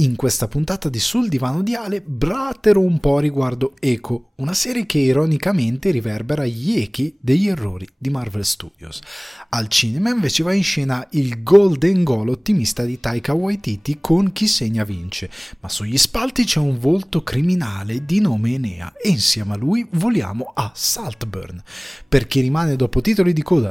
In questa puntata di Sul divano di Ale bratero un po' riguardo Echo, una serie che ironicamente riverbera gli echi degli errori di Marvel Studios. Al cinema invece va in scena il Golden Goal ottimista di Taika Waititi con Chi segna vince, ma sugli spalti c'è un volto criminale di nome Enea e insieme a lui voliamo a Saltburn. Per chi rimane dopo titoli di coda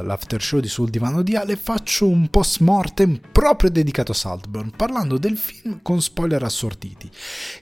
all'after show di Sul divano di Ale faccio un post mortem proprio dedicato a Saltburn, parlando del film con spoiler assortiti.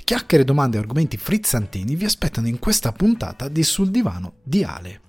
Chiacchiere, domande e argomenti frizzantini vi aspettano in questa puntata di Sul divano di Ale.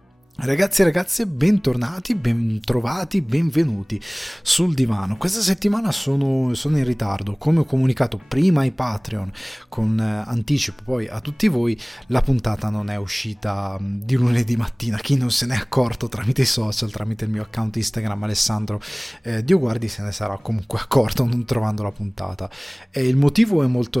Ragazzi e ragazze, bentornati, bentrovati, benvenuti sul divano. Questa settimana sono, sono, in ritardo, come ho comunicato prima ai Patreon con eh, anticipo poi a tutti voi, la puntata non è uscita mm, di lunedì mattina. Chi non se n'è accorto tramite i social, tramite il mio account Instagram Alessandro eh, Dioguardi se ne sarà comunque accorto non trovando la puntata. E il motivo è molto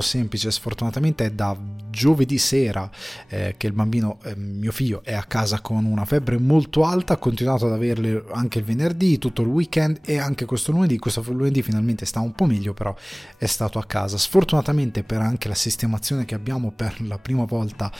semplice, sfortunatamente è da giovedì sera eh, che il bambino, eh, mio figlio, è a casa con una febbre sempre molto alta, ha continuato ad averle anche il venerdì, tutto il weekend e anche questo lunedì. Questo lunedì finalmente sta un po' meglio, però è stato a casa. Sfortunatamente per anche la sistemazione che abbiamo per la prima volta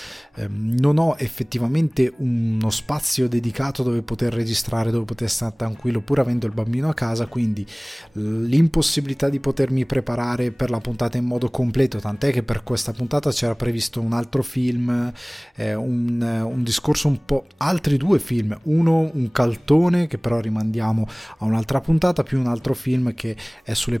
ehm, non ho effettivamente uno spazio dedicato dove poter registrare, dove poter stare tranquillo pur avendo il bambino a casa, quindi l'impossibilità di potermi preparare per la puntata in modo completo, tant'è che per questa puntata c'era previsto un altro film, eh, un, un discorso un po' altri altri due film, uno un caltone che però rimandiamo a un'altra puntata, più un altro film che è sulle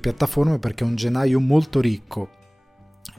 piattaforme perché è un gennaio molto ricco.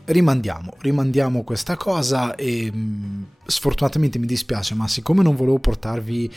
Rimandiamo, rimandiamo questa cosa e mm, sfortunatamente mi dispiace, ma siccome non volevo portarvi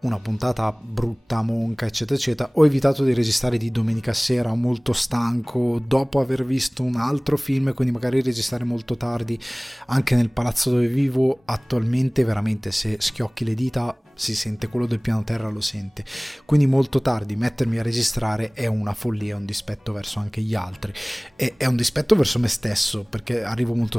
una puntata brutta, monca, eccetera, eccetera, ho evitato di registrare di domenica sera molto stanco, dopo aver visto un altro film, quindi magari registrare molto tardi, anche nel palazzo dove vivo attualmente, veramente se schiocchi le dita si sente, quello del piano terra lo sente. Quindi molto tardi mettermi a registrare è una follia, è un dispetto verso anche gli altri. E è un dispetto verso me stesso perché arrivo molto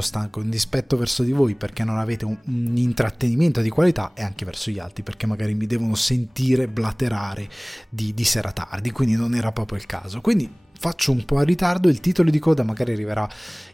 stanco, un dispetto verso di voi perché non avete un, un intrattenimento di qualità e anche verso gli altri perché magari mi devono sentire blaterare di, di sera tardi, quindi non era proprio il caso. Quindi faccio un po' a ritardo, il titolo di coda magari arriverà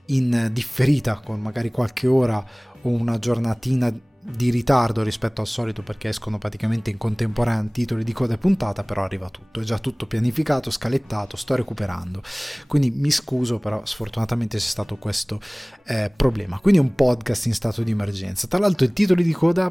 in differita con magari qualche ora o una giornatina di ritardo rispetto al solito perché escono praticamente in contemporanea titoli di coda e puntata, però arriva tutto, è già tutto pianificato, scalettato, sto recuperando. Quindi mi scuso, però sfortunatamente c'è stato questo eh, problema. Quindi un podcast in stato di emergenza. Tra l'altro i titoli di coda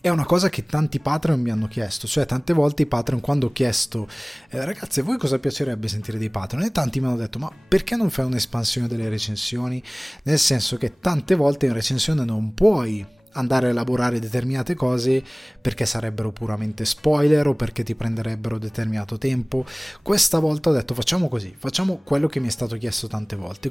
è una cosa che tanti Patreon mi hanno chiesto, cioè tante volte i Patreon quando ho chiesto eh, ragazzi a voi cosa piacerebbe sentire dei Patreon e tanti mi hanno detto ma perché non fai un'espansione delle recensioni? Nel senso che tante volte in recensione non puoi andare a elaborare determinate cose perché sarebbero puramente spoiler o perché ti prenderebbero determinato tempo. Questa volta ho detto facciamo così, facciamo quello che mi è stato chiesto tante volte.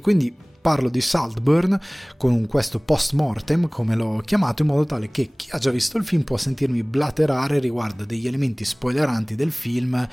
Quindi parlo di Saltburn con questo post mortem, come l'ho chiamato, in modo tale che chi ha già visto il film può sentirmi blaterare riguardo degli elementi spoileranti del film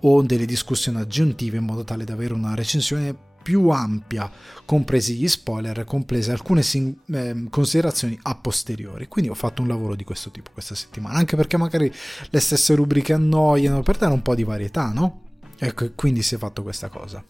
o delle discussioni aggiuntive in modo tale da avere una recensione più ampia, compresi gli spoiler, comprese alcune sing- eh, considerazioni a posteriori. Quindi ho fatto un lavoro di questo tipo questa settimana, anche perché magari le stesse rubriche annoiano, per dare un po' di varietà, no? Ecco, quindi si è fatto questa cosa.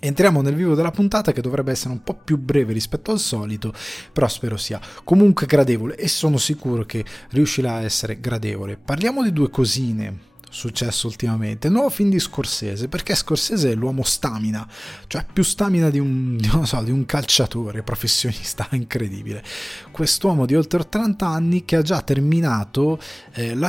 Entriamo nel vivo della puntata che dovrebbe essere un po' più breve rispetto al solito, però spero sia comunque gradevole e sono sicuro che riuscirà a essere gradevole. Parliamo di due cosine successo ultimamente. Nuovo film di Scorsese, perché Scorsese è l'uomo stamina, cioè più stamina di un, so, di un calciatore professionista, incredibile. Quest'uomo di oltre 30 anni che ha già terminato eh, la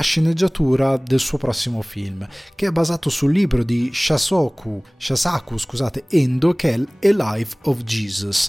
sceneggiatura del suo prossimo film, che è basato sul libro di Shasoku, Shasaku scusate, Endo, che è A Life of Jesus,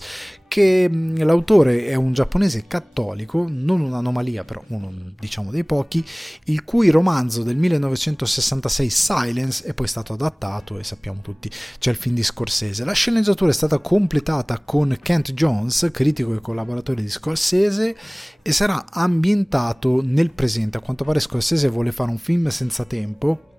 che l'autore è un giapponese cattolico, non un'anomalia però uno diciamo dei pochi, il cui romanzo del 1966 Silence è poi stato adattato e sappiamo tutti c'è il film di Scorsese. La sceneggiatura è stata completata con Kent Jones, critico e collaboratore di Scorsese e sarà ambientato nel presente. A quanto pare Scorsese vuole fare un film senza tempo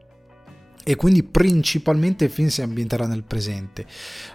e quindi principalmente il film si ambienterà nel presente.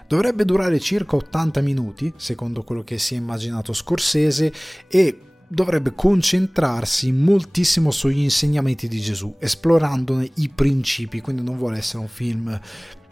Dovrebbe durare circa 80 minuti, secondo quello che si è immaginato Scorsese, e dovrebbe concentrarsi moltissimo sugli insegnamenti di Gesù, esplorandone i principi, quindi non vuole essere un film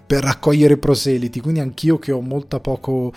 per raccogliere proseliti, quindi anch'io che ho molta poco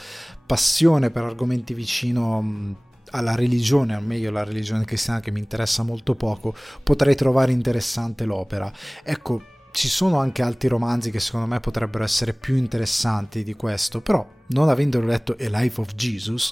passione per argomenti vicino alla religione, o meglio la religione cristiana che mi interessa molto poco, potrei trovare interessante l'opera. Ecco, ci sono anche altri romanzi che secondo me potrebbero essere più interessanti di questo, però non avendolo letto A Life of Jesus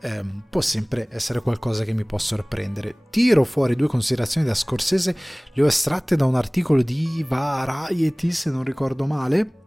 ehm, può sempre essere qualcosa che mi può sorprendere. Tiro fuori due considerazioni da Scorsese, le ho estratte da un articolo di Variety se non ricordo male,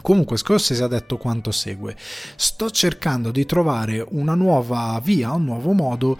Comunque Scorsese ha detto quanto segue. Sto cercando di trovare una nuova via, un nuovo modo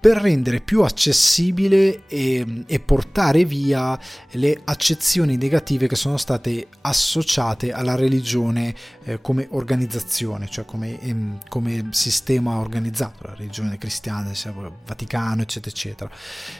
per rendere più accessibile e, e, portare via le accezioni negative che sono state associate alla religione eh, come organizzazione, cioè come, ehm, come, sistema organizzato, la religione cristiana, il Vaticano, eccetera, eccetera.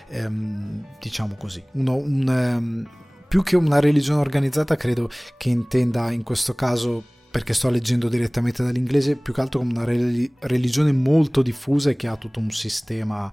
Ehm, diciamo così. Uno, un, um, più che una religione organizzata, credo che intenda in questo caso perché sto leggendo direttamente dall'inglese, più che altro come una religione molto diffusa e che ha tutto un sistema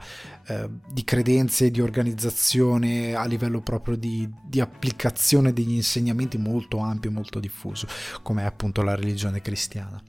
eh, di credenze di organizzazione a livello proprio di, di, applicazione degli insegnamenti molto ampio, molto diffuso, come è appunto la religione cristiana.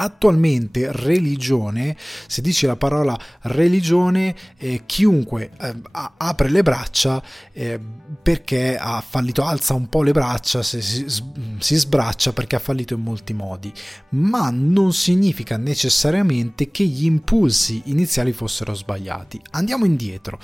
Attualmente religione, se dici la parola religione, eh, chiunque eh, apre le braccia eh, perché ha fallito, alza un po' le braccia, si, si sbraccia perché ha fallito in molti modi, ma non significa necessariamente che gli impulsi iniziali fossero sbagliati. Andiamo indietro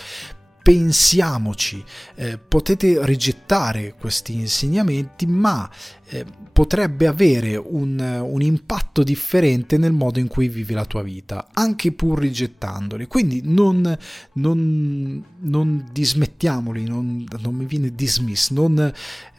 pensiamoci, eh, potete rigettare questi insegnamenti, ma eh, potrebbe avere un, un, impatto differente nel modo in cui vivi la tua vita, anche pur rigettandoli. Quindi non, non, non dismettiamoli, non, non, mi viene dismiss, non,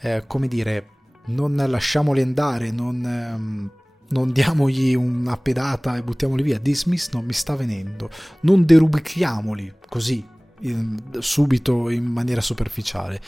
eh, come dire, non lasciamoli andare, non... Ehm, non diamogli una pedata e buttiamoli via. Dismiss non mi sta venendo. Non derubrichiamoli così in, subito in maniera superficiale.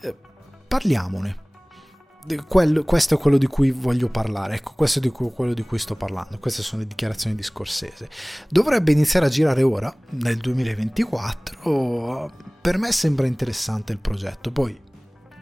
Eh, parliamone. Quello, questo è quello di cui voglio parlare, ecco, questo è di cui, quello di cui sto parlando, queste sono le dichiarazioni di Scorsese. Dovrebbe iniziare a girare ora, nel 2024, per me sembra interessante il progetto, poi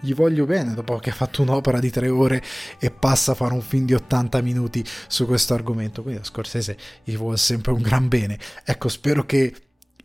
gli voglio bene dopo che ha fatto un'opera di tre ore e passa a fare un film di 80 minuti su questo argomento, quindi a Scorsese gli vuole sempre un gran bene. Ecco, spero che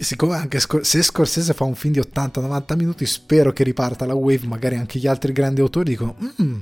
siccome anche se Scorsese fa un film di 80-90 minuti, spero che riparta la wave, magari anche gli altri grandi autori dicono, mm,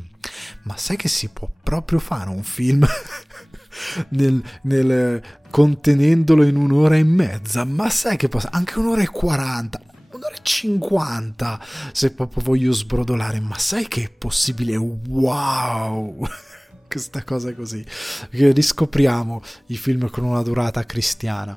ma sai che si può proprio fare un film nel, nel, contenendolo in un'ora e mezza? Ma sai che posso, anche un'ora e 40, un'ora e 50, se proprio voglio sbrodolare, ma sai che è possibile? Wow! Questa cosa così, che riscopriamo i film con una durata cristiana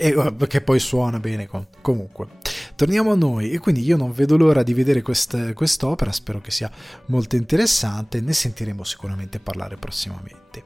e che poi suona bene com- comunque. Torniamo a noi e quindi io non vedo l'ora di vedere quest- quest'opera, spero che sia molto interessante, ne sentiremo sicuramente parlare prossimamente.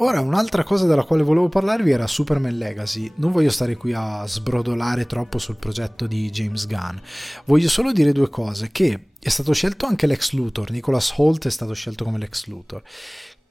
Ora, un'altra cosa della quale volevo parlarvi era Superman Legacy. Non voglio stare qui a sbrodolare troppo sul progetto di James Gunn. Voglio solo dire due cose: che è stato scelto anche l'ex Luthor, Nicholas Holt è stato scelto come l'ex Luthor,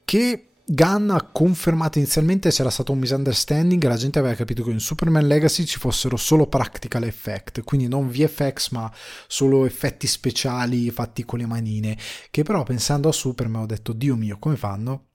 che Gunn ha confermato inizialmente c'era stato un misunderstanding la gente aveva capito che in Superman Legacy ci fossero solo practical effect, quindi non VFX ma solo effetti speciali fatti con le manine, che però pensando a Superman ho detto Dio mio come fanno?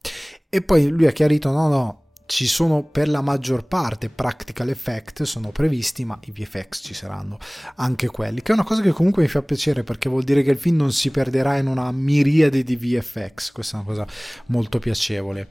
E poi lui ha chiarito no no ci sono per la maggior parte practical effect sono previsti ma i VFX ci saranno anche quelli che è una cosa che comunque mi fa piacere perché vuol dire che il film non si perderà in una miriade di VFX questa è una cosa molto piacevole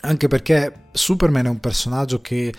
anche perché Superman è un personaggio che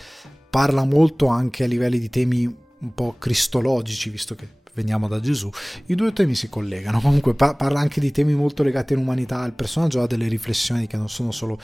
parla molto anche a livelli di temi un po' cristologici visto che veniamo da Gesù, i due temi si collegano. Comunque parla anche di temi molto legati all'umanità. Il personaggio ha delle riflessioni che non sono solo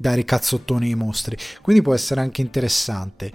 dare cazzottoni ai mostri. Quindi può essere anche interessante.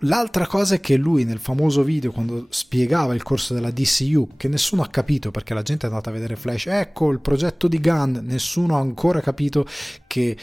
L'altra cosa è che lui nel famoso video quando spiegava il corso della DCU, che nessuno ha capito perché la gente è andata a vedere Flash, ecco il progetto di Gunn, nessuno ha ancora capito che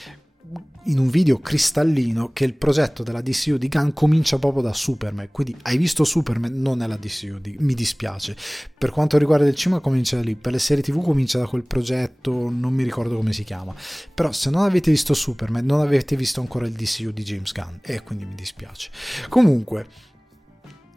in un video cristallino che il progetto della DCU di Gunn comincia proprio da Superman. Quindi hai visto Superman, non è la DCU, di, mi dispiace. Per quanto riguarda il cinema comincia da lì, per le serie TV comincia da quel progetto, non mi ricordo come si chiama. Però se non avete visto Superman, non avete visto ancora il DCU di James Gunn e quindi mi dispiace. Comunque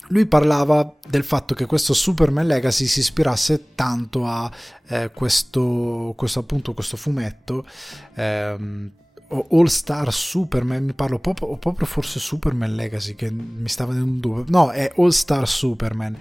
lui parlava del fatto che questo Superman Legacy si ispirasse tanto a eh, questo, questo, appunto questo fumetto ehm, All Star Superman parlo proprio, proprio, forse Superman Legacy che mi stava venendo un dubbio. No è All Star Superman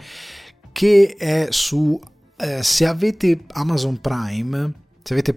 che è su eh, se avete Amazon Prime se avete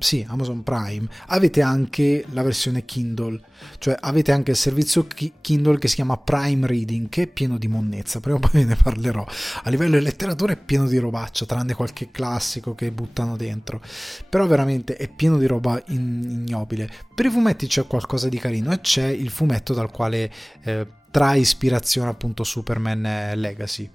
sì, Amazon Prime, avete anche la versione Kindle, cioè avete anche il servizio Kindle che si chiama Prime Reading, che è pieno di monnezza, prima o poi ve ne parlerò. A livello di letteratura è pieno di robaccia, tranne qualche classico che buttano dentro, però veramente è pieno di roba ignobile. Per i fumetti c'è qualcosa di carino e c'è il fumetto dal quale eh, trae ispirazione appunto Superman Legacy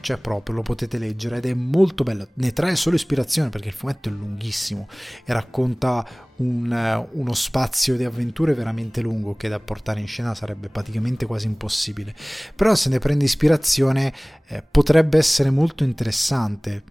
c'è proprio, lo potete leggere ed è molto bello. Ne trae solo ispirazione perché il fumetto è lunghissimo e racconta un, uno spazio di avventure veramente lungo che da portare in scena sarebbe praticamente quasi impossibile. Però se ne prende ispirazione eh, potrebbe essere molto interessante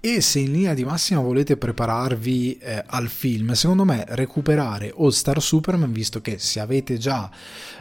e se in linea di massima volete prepararvi eh, al film, secondo me recuperare All Star Superman, visto che se avete già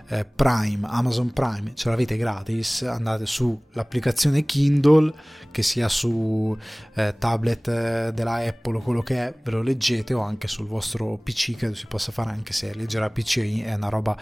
eh, Prime, Amazon Prime, ce l'avete gratis, andate sull'applicazione Kindle, che sia su eh, tablet eh, della Apple o quello che è, ve lo leggete o anche sul vostro PC, che si possa fare anche se leggere a PC è una roba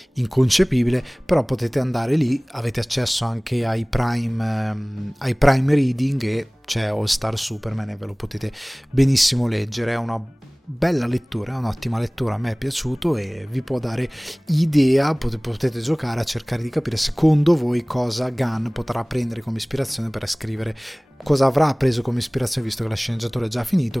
inconcepibile, però potete andare lì, avete accesso anche ai Prime, ehm, ai Prime Reading e c'è All Star Superman e ve lo potete benissimo leggere, è una bella lettura, un'ottima lettura, a me è piaciuto e vi può dare idea, potete giocare a cercare di capire secondo voi cosa Gunn potrà prendere come ispirazione per scrivere, cosa avrà preso come ispirazione visto che la sceneggiatura è già finito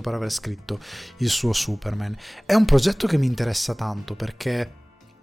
per aver scritto il suo Superman. È un progetto che mi interessa tanto perché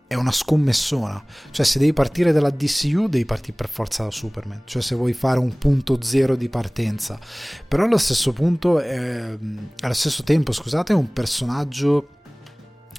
è una scommessona. Cioè, se devi partire dalla DCU, devi partire per forza da Superman. Cioè, se vuoi fare un punto zero di partenza. Però allo stesso punto, eh, allo stesso tempo, scusate, è un personaggio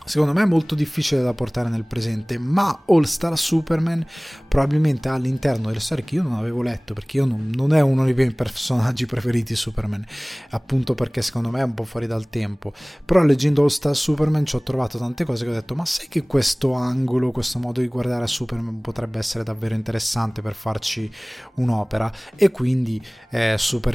secondo me è molto difficile da portare nel presente, ma All Star Superman probabilmente all'interno delle storie che io non avevo letto, perché io non, non è uno dei miei personaggi preferiti Superman, appunto perché secondo me è un po' fuori dal tempo, però leggendo All Star Superman ci ho trovato tante cose che ho detto, ma sai che questo angolo, questo modo di guardare a Superman potrebbe essere davvero interessante per farci un'opera e quindi è super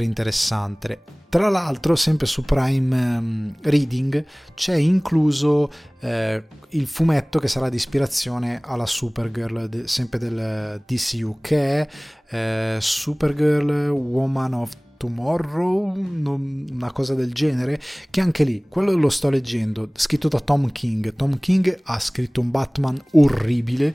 interessante. Tra l'altro, sempre su Prime um, Reading c'è incluso eh, il fumetto che sarà di ispirazione alla Supergirl, de, sempre del DCU, che è eh, Supergirl Woman of Tomorrow, una cosa del genere, che anche lì, quello lo sto leggendo, scritto da Tom King. Tom King ha scritto un Batman orribile,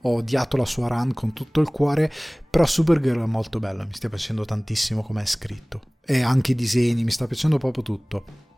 ho odiato la sua run con tutto il cuore, però Supergirl è molto bella, mi sta piacendo tantissimo come è scritto e anche i disegni, mi sta piacendo proprio tutto.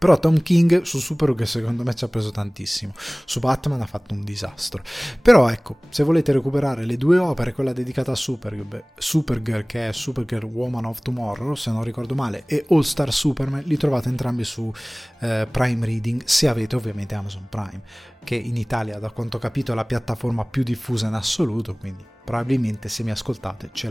Però Tom King su Supergirl secondo me ci ha preso tantissimo. Su Batman ha fatto un disastro. Però ecco, se volete recuperare le due opere, quella dedicata a Supergirl, Supergirl che è Supergirl Woman of Tomorrow, se non ricordo male, e All Star Superman, li trovate entrambi su eh, Prime Reading, se avete ovviamente Amazon Prime, che in Italia, da quanto ho capito, è la piattaforma più diffusa in assoluto, quindi probabilmente se mi ascoltate ce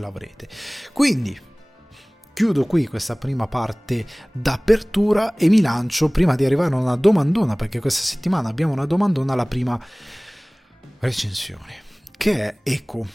l'avrete. Quindi chiudo qui questa prima parte d'apertura e mi lancio prima di arrivare a una domandona, perché questa settimana abbiamo una domandona alla prima recensione, che è Echo.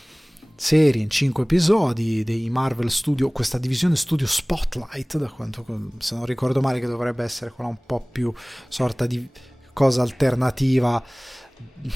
Serie in 5 episodi dei Marvel Studio, questa divisione studio Spotlight, da quanto se non ricordo male che dovrebbe essere quella un po' più sorta di cosa alternativa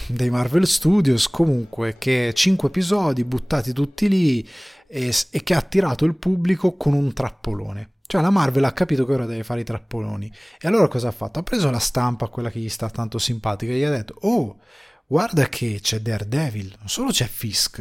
dei Marvel Studios, comunque che 5 episodi buttati tutti lì e, e che ha attirato il pubblico con un trappolone. Cioè la Marvel ha capito che ora deve fare i trappoloni. E allora cosa ha fatto? Ha preso la stampa, quella che gli sta tanto simpatica, e gli ha detto, oh, guarda che c'è Daredevil, non solo c'è Fisk,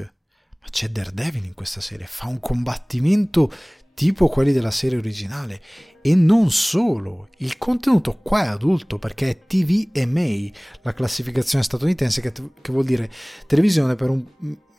ma c'è Daredevil in questa serie, fa un combattimento tipo quelli della serie originale. E non solo, il contenuto qua è adulto perché è TV e May, la classificazione statunitense che, che vuol dire televisione per un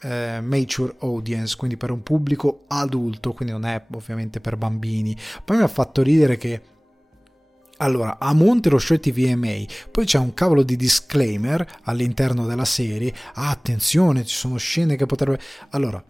eh, mature audience, quindi per un pubblico adulto, quindi non è ovviamente per bambini. Poi mi ha fatto ridere che allora, a monte lo show TVMA, poi c'è un cavolo di disclaimer all'interno della serie. Ah, attenzione, ci sono scene che potrebbero. Allora,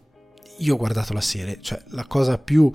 io ho guardato la serie, cioè la cosa più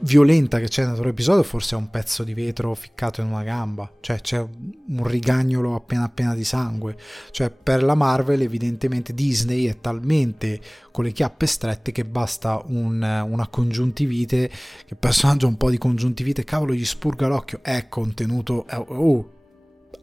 violenta che c'è nel loro forse è un pezzo di vetro ficcato in una gamba, cioè c'è un rigagnolo appena appena di sangue, cioè per la Marvel evidentemente Disney è talmente con le chiappe strette che basta un, una congiuntivite, che personaggio un po' di congiuntivite, cavolo gli spurga l'occhio, è contenuto, oh,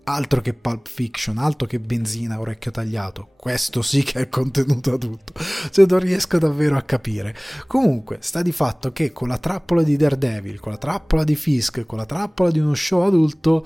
altro che Pulp Fiction, altro che benzina orecchio tagliato. Questo sì che è contenuto a tutto. Se non riesco davvero a capire. Comunque, sta di fatto che con la trappola di Daredevil, con la trappola di Fisk, con la trappola di uno show adulto,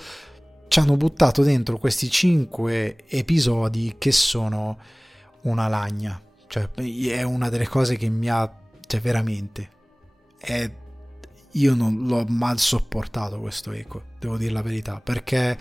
ci hanno buttato dentro questi cinque episodi che sono una lagna. Cioè, è una delle cose che mi ha. Cioè, veramente. È io non l'ho mal sopportato questo eco, devo dire la verità, perché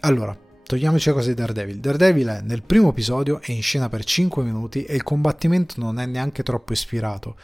allora, togliamoci la cosa di Daredevil. Daredevil è nel primo episodio, è in scena per 5 minuti e il combattimento non è neanche troppo ispirato,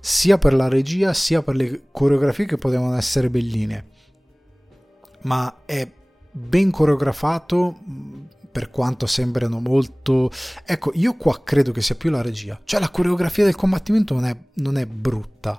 sia per la regia sia per le coreografie che potevano essere belline. Ma è ben coreografato per quanto sembrano molto... Ecco, io qua credo che sia più la regia. Cioè la coreografia del combattimento non è, non è brutta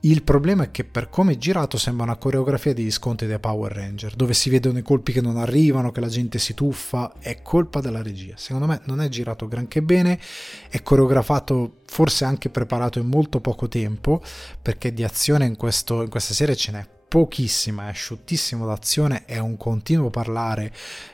il problema è che per come è girato sembra una coreografia di sconti dei Power Ranger, dove si vedono i colpi che non arrivano, che la gente si tuffa, è colpa della regia. Secondo me non è girato granché bene, è coreografato, forse anche preparato in molto poco tempo, perché di azione in, questo, in questa serie ce n'è pochissima, è asciuttissimo d'azione, è un continuo parlare,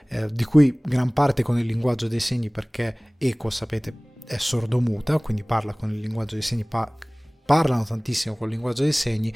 eh, di cui gran parte con il linguaggio dei segni, perché Eco, sapete, è sordomuta, quindi parla con il linguaggio dei segni, pa- parlano tantissimo col linguaggio dei segni,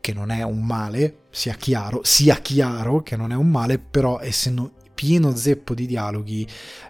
che non è un male, sia chiaro, sia chiaro che non è un male, però essendo pieno zeppo di dialoghi,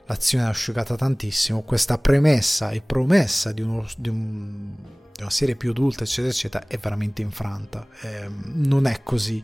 l'azione è asciugata tantissimo. Questa premessa e promessa di, uno, di, un, una serie più adulta, eccetera, eccetera, è veramente infranta. Eh, non è così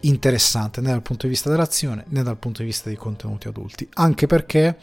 interessante né dal punto di vista dell'azione né dal punto di vista dei contenuti adulti, anche perché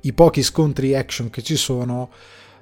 i pochi scontri action che ci sono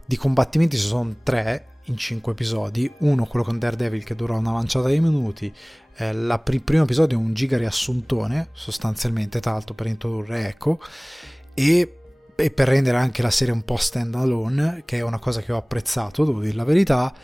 di combattimenti ci sono tre in cinque episodi, uno quello con Daredevil che dura una manciata di minuti, eh, il pr- primo episodio è un giga riassuntone sostanzialmente, tra l'altro per introdurre Echo. E, e, per rendere anche la serie un po' stand alone, che è una cosa che ho apprezzato, devo dire la verità,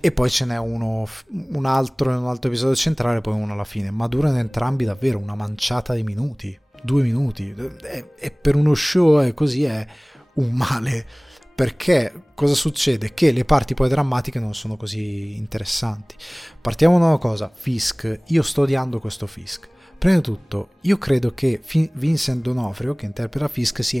e poi ce n'è uno, un altro in un altro episodio centrale, poi uno alla fine, ma durano entrambi davvero una manciata di minuti, due minuti, e, e per uno show è così è un male perché cosa succede? Che le parti poi drammatiche non sono così interessanti. Partiamo da una cosa, Fisk, io sto odiando questo Fisk. Prima di tutto, io credo che Vincent Donofrio, che interpreta Fisk, sia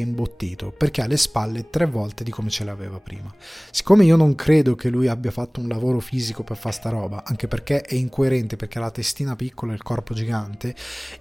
imbottito perché ha le spalle tre volte di come ce l'aveva prima. Siccome io non credo che lui abbia fatto un lavoro fisico per fare sta roba, anche perché è incoerente perché ha la testina piccola e il corpo gigante,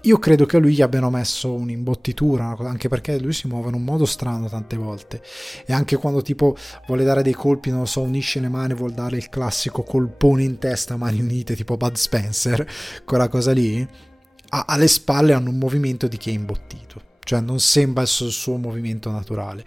io credo che lui gli abbiano messo un'imbottitura, anche perché lui si muove in un modo strano tante volte. E anche quando tipo vuole dare dei colpi, non lo so, unisce le mani, vuol dare il classico colpone in testa, mani unite, tipo Bud Spencer, quella cosa lì ha alle spalle hanno un movimento di chi è imbottito, cioè non sembra il suo movimento naturale.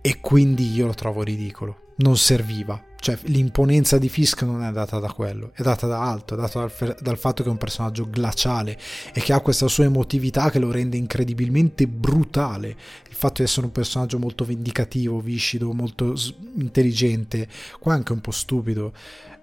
E quindi io lo trovo ridicolo, non serviva, cioè l'imponenza di Fisk non è data da quello, è data da altro, è data dal, dal, fatto che è un personaggio glaciale e che ha questa sua emotività che lo rende incredibilmente brutale, il fatto di essere un personaggio molto vendicativo, viscido, molto intelligente, qua anche un po' stupido,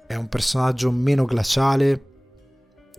è un personaggio meno glaciale,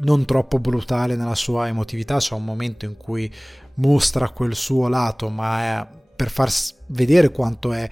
non troppo brutale nella sua emotività, c'è un momento in cui mostra quel suo lato, ma per far vedere quanto è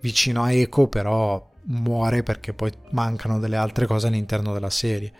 vicino a Eco, però muore perché poi mancano delle altre cose all'interno della serie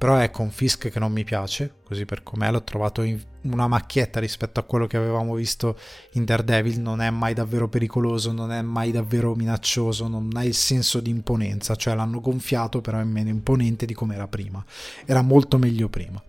però ecco un Fisk che non mi piace, così per com'è l'ho trovato una macchietta rispetto a quello che avevamo visto in Daredevil, non è mai davvero pericoloso, non è mai davvero minaccioso, non ha il senso di imponenza, cioè l'hanno gonfiato però è meno imponente di come era prima, era molto meglio prima.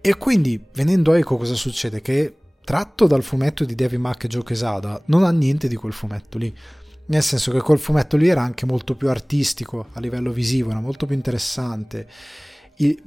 E quindi venendo a Echo cosa succede? Che tratto dal fumetto di David Mack e Joe Quesada non ha niente di quel fumetto lì, nel senso che quel fumetto lì era anche molto più artistico a livello visivo, era molto più interessante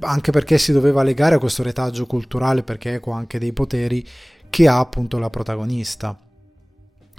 anche perché si doveva legare a questo retaggio culturale perché Eco anche dei poteri che ha appunto la protagonista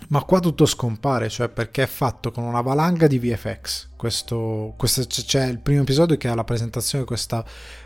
ma qua tutto scompare, cioè perché è fatto con una valanga di VFX. Questo, questo, c'è il primo episodio che ha la presentazione di questo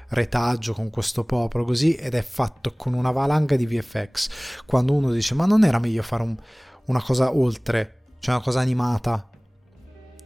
retaggio con questo popolo così ed è fatto con una valanga di VFX. Quando uno dice ma non era meglio fare un, una cosa oltre, cioè una cosa animata,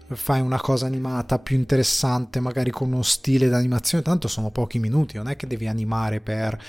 fai una cosa animata più interessante, magari con uno stile d'animazione, tanto sono pochi minuti, non è che devi animare per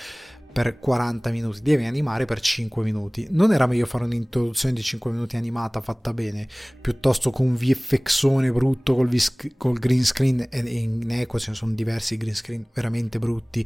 per 40 minuti, devi animare per 5 minuti. Non era meglio fare un'introduzione di 5 minuti animata fatta bene, piuttosto con un VFXone brutto col, vis- col green screen e in eco ce ne sono diversi green screen veramente brutti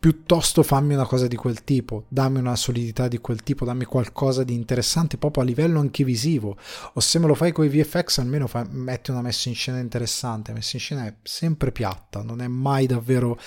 piuttosto fammi una cosa di quel tipo, dammi una solidità di quel tipo, dammi qualcosa di interessante proprio a livello anche visivo. O se me lo fai con i VFX, almeno fai, metti una messa in scena interessante. La messa in scena è sempre piatta, non è mai davvero,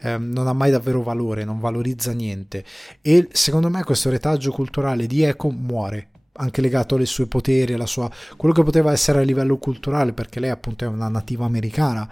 eh, non ha mai davvero valore, non valorizza niente. E secondo me questo retaggio culturale di Eco muore anche legato ai suoi poteri, alla sua quello che poteva essere a livello culturale, perché lei appunto è una nativa americana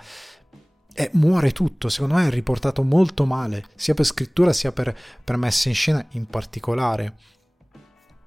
e muore tutto, secondo me è riportato molto male, sia per scrittura sia per, per messa in scena in particolare.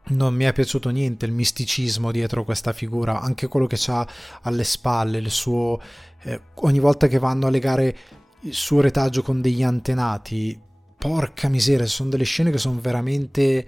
Non mi è piaciuto niente il misticismo dietro questa figura, anche quello che ha alle spalle, il suo... Eh, ogni volta che vanno a legare il suo retaggio con degli antenati, porca miseria, sono delle scene che sono veramente...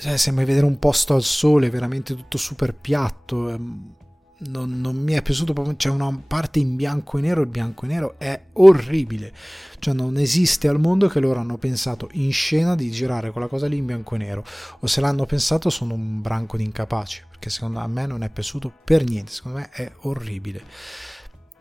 Cioè, sembra vedere un posto al sole, veramente tutto super piatto. Ehm, non, non, mi è piaciuto proprio. C'è una parte in bianco e nero. Il bianco e nero è orribile. Cioè, non esiste al mondo che loro hanno pensato in scena di girare quella cosa lì in bianco e nero. O se l'hanno pensato, sono un branco di incapaci. Perché secondo me non è piaciuto per niente. Secondo me è orribile.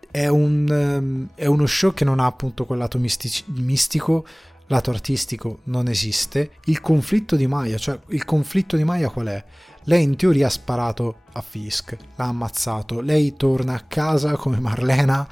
È, un, um, è uno show che non ha appunto quel lato mistici, mistico lato artistico non esiste. Il conflitto di Maya, cioè il conflitto di Maya qual è? Lei in teoria ha sparato a Fisk, l'ha ammazzato, lei torna a casa come Marlena,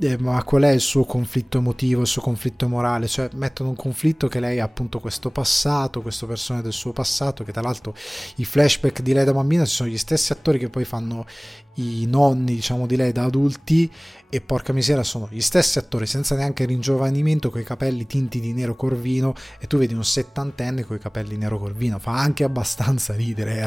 eh, ma qual è il suo conflitto emotivo, il suo conflitto morale? Cioè mettono un conflitto che lei ha appunto questo passato, questo personaggio del suo passato, che tra l'altro i flashback di lei da bambina ci sono gli stessi attori che poi fanno i nonni diciamo di lei da adulti e porca miseria sono gli stessi attori senza neanche ringiovanimento con i capelli tinti di nero corvino e tu vedi un settantenne con i capelli nero corvino. Fa anche abbastanza ridere è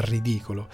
ridicolo.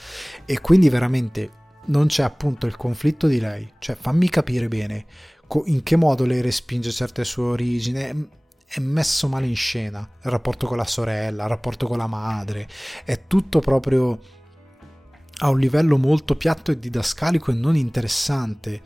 E quindi veramente non c'è appunto il conflitto di lei. Cioè fammi capire bene in che modo lei respinge certe sue origini. È messo male in scena il rapporto con la sorella il rapporto con la madre. È tutto proprio a un livello molto piatto e didascalico e non interessante.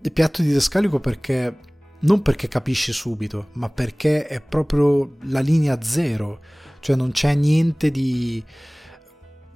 È piatto e didascalico perché non perché capisci subito, ma perché è proprio la linea zero, cioè non c'è niente di,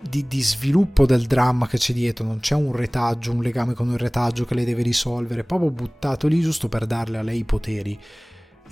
di, di, sviluppo del dramma che c'è dietro, non c'è un retaggio, un legame con il retaggio che lei deve risolvere, proprio buttato lì giusto per darle a lei i poteri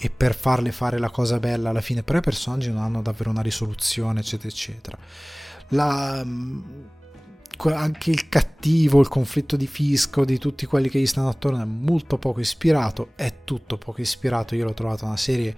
e per farle fare la cosa bella alla fine, però i personaggi non hanno davvero una risoluzione, eccetera, eccetera. La, anche il cattivo, il conflitto di fisco, di tutti quelli che gli stanno attorno è molto poco ispirato, è tutto poco ispirato, io l'ho trovato una serie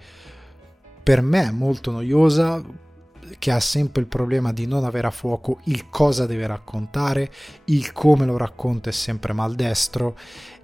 per me molto noiosa, che ha sempre il problema di non avere a fuoco il cosa deve raccontare, il come lo racconta è sempre maldestro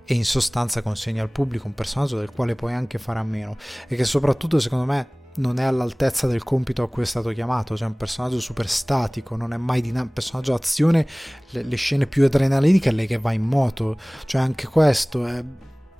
e in sostanza consegna al pubblico un personaggio del quale puoi anche fare a meno e che soprattutto secondo me non è all'altezza del compito a cui è stato chiamato, cioè un personaggio super statico, non è mai dinamico, personaggio azione, le, le, scene più adrenaliniche è lei che va in moto, cioè anche questo è...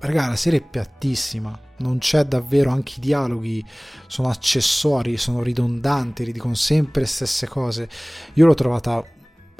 Raga, la serie è piattissima, non c'è davvero, anche i dialoghi sono accessori, sono ridondanti, ridicono sempre le stesse cose. Io l'ho trovata,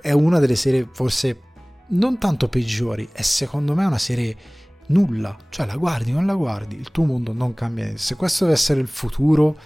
è una delle serie forse non tanto peggiori, è secondo me una serie nulla, cioè la guardi, non la guardi, il tuo mondo non cambia niente. Se questo deve essere il futuro,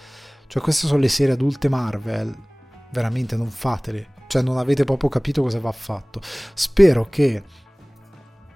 cioè queste sono le serie adulte Marvel, veramente non fatele, cioè non avete proprio capito cosa va fatto. Spero che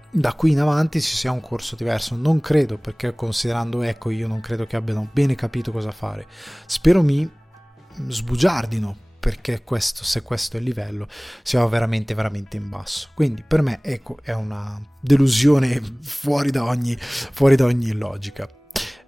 da qui in avanti ci sia un corso diverso, non credo perché considerando ecco io non credo che abbiano bene capito cosa fare. Spero mi sbugiardino perché questo, se questo è il livello, siamo veramente, veramente in basso. Quindi per me, ecco, è una delusione fuori da ogni, fuori da ogni logica.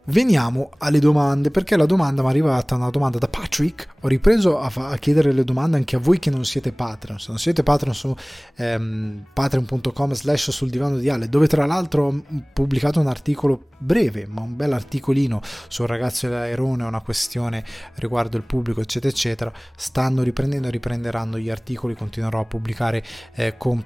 Veniamo alle domande, perché la domanda mi è arrivata una domanda da Patrick. Ho ripreso a, fa- a, chiedere le domande anche a voi che non siete Patreon. Se non siete Patreon su ehm, patreon.com slash sul divano di Ale, dove tra l'altro ho pubblicato un articolo breve, ma un bel articolino sul ragazzo dell'aerone, una questione riguardo il pubblico, eccetera, eccetera. Stanno riprendendo e riprenderanno gli articoli, continuerò a pubblicare eh, con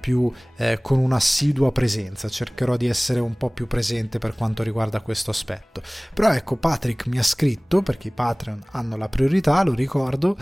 più, eh, con un'assidua presenza. Cercherò di essere un po' più presente per quanto riguarda questo aspetto. Però ecco, Patrick mi ha scritto, perché i Patreon hanno la priorità, lo ricordo,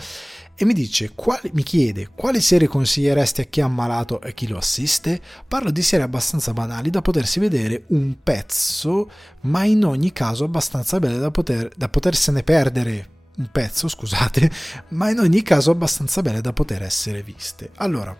e mi dice, quali, mi chiede, quali serie consiglieresti a chi è ammalato e chi lo assiste? Parlo di serie abbastanza banali da potersi vedere un pezzo, ma in ogni caso abbastanza belle da, poter, da potersene perdere un pezzo, scusate, ma in ogni caso abbastanza belle da poter essere viste. Allora,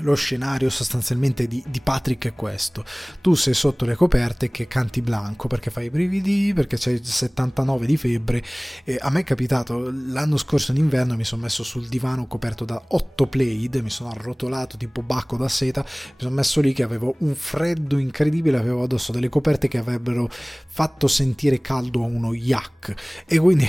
lo scenario sostanzialmente di, di, Patrick è questo. Tu sei sotto le coperte che canti blanco perché fai i brividi, perché c'hai 79 di febbre. E a me è capitato l'anno scorso in inverno mi sono messo sul divano coperto da 8 plaid, mi sono arrotolato tipo bacco da seta, mi sono messo lì che avevo un freddo incredibile, avevo addosso delle coperte che avrebbero fatto sentire caldo a uno yak. E quindi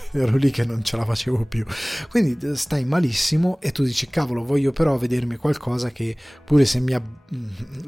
ero lì che non ce la facevo più. Quindi stai malissimo e tu dici cavolo voglio però vedermi qualcosa che pure se mi, ab-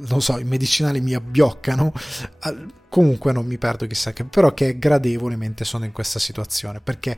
non so, i medicinali mi abbioccano, comunque non mi perdo chissà che, però che gradevolmente sono in questa situazione, perché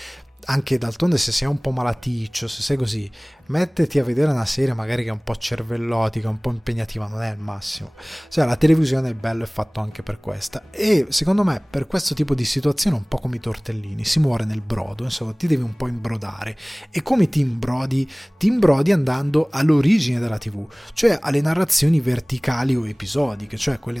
anche d'altronde se sei un po' malaticcio, se sei così, mettiti a vedere una serie magari che è un po' cervellotica, un po' impegnativa, non è il massimo. Cioè la televisione è bello, è fatto anche per questa. E secondo me per questo tipo di situazione un po' come i tortellini, si muore nel brodo, insomma ti devi un po' imbrodare. E come ti imbrodi? Ti imbrodi andando all'origine della TV, cioè alle narrazioni verticali o episodiche, cioè quelle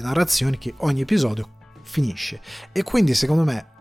narrazioni che ogni episodio finisce. E quindi secondo me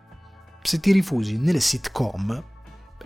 se ti rifugi nelle sitcom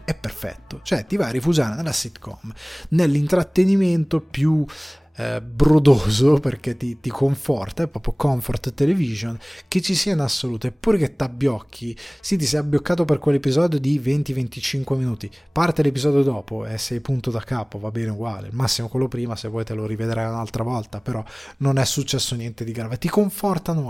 è perfetto, cioè ti vai a rifugiare nella sitcom, nell'intrattenimento più eh, brodoso perché ti, ti, conforta, è proprio comfort television, che ci sia in assoluto, eppure che ti abbiocchi, sì ti sei abbioccato per quell'episodio di 20-25 minuti, parte l'episodio dopo e sei punto da capo, va bene uguale, il massimo quello prima se vuoi te lo rivedrai un'altra volta, però non è successo niente di grave, ti confortano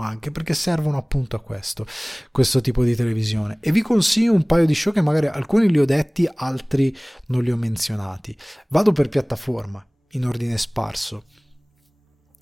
anche perché servono appunto a questo, questo tipo di televisione. E vi consiglio un paio di show che magari alcuni li ho detti, altri non li ho menzionati, vado per piattaforma, in ordine sparso.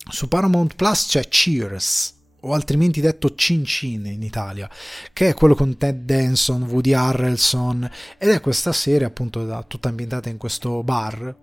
Su Paramount Plus c'è Cheers, o altrimenti detto Cin Cin in Italia, che è quello con Ted Danson, Woody Harrelson, ed è questa serie appunto tutta ambientata in questo bar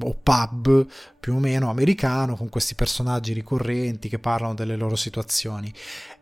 o pub più o meno americano con questi personaggi ricorrenti che parlano delle loro situazioni.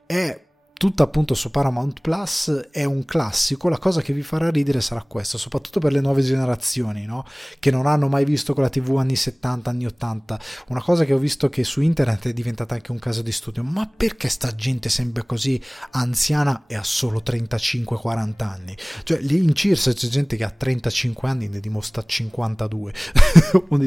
È tutto appunto su Paramount Plus è un classico, la cosa che vi farà ridere sarà questo, soprattutto per le nuove generazioni, no? che non hanno mai visto quella TV anni 70, anni 80, una cosa che ho visto che su internet è diventata anche un caso di studio, ma perché sta gente sempre così anziana e ha solo 35-40 anni? Cioè lì in Cheers c'è gente che ha 35 anni e ne dimostra 52 o ne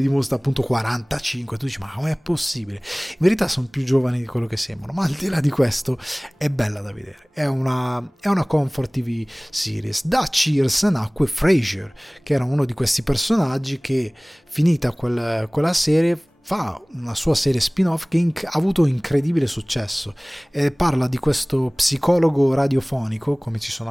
dimostra appunto 45, tu dici ma come è possibile? In verità sono più giovani di quello che sembrano, ma al di là di questo è bella da vedere. È una, è una comfort TV series. Da Cheers nacque Frasier, che era uno di questi personaggi che, finita quel, quella serie, fa una sua serie spin-off che inc- ha avuto incredibile successo. E parla di questo psicologo radiofonico come ci sono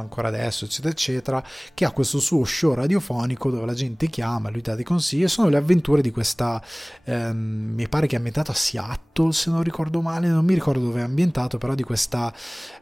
ancora adesso eccetera eccetera che ha questo suo show radiofonico dove la gente chiama lui dà dei consigli e sono le avventure di questa ehm, mi pare che è ambientato a Seattle se non ricordo male non mi ricordo dove è ambientato però di questa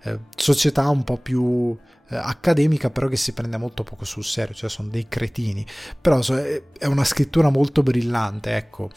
eh, società un po' più eh, accademica però che si prende molto poco sul serio cioè sono dei cretini. Però è una scrittura molto brillante ecco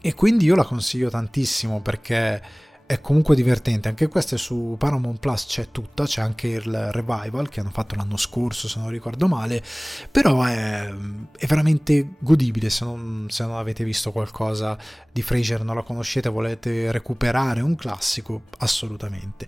e quindi io la consiglio tantissimo perché è comunque divertente. Anche questa è su Paramount Plus c'è tutta, c'è anche il revival che hanno fatto l'anno scorso, se non ricordo male. Però è, è veramente godibile se non, se non, avete visto qualcosa di Fraser, non la conoscete, volete recuperare un classico, assolutamente.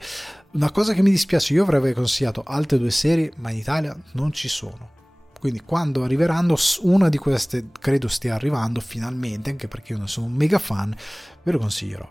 Una cosa che mi dispiace, io avrei consigliato altre due serie, ma in Italia non ci sono. Quindi quando arriveranno, una di queste credo stia arrivando finalmente, anche perché io ne sono un mega fan, ve lo consiglierò.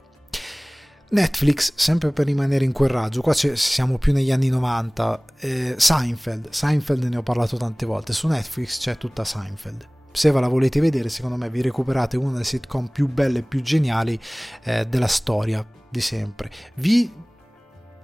Netflix, sempre per rimanere in quel raggio, qua siamo più negli anni 90, eh, Seinfeld, Seinfeld ne ho parlato tante volte, su Netflix c'è tutta Seinfeld. Se ve la volete vedere, secondo me vi recuperate una delle sitcom più belle e più geniali eh, della storia di sempre. Vi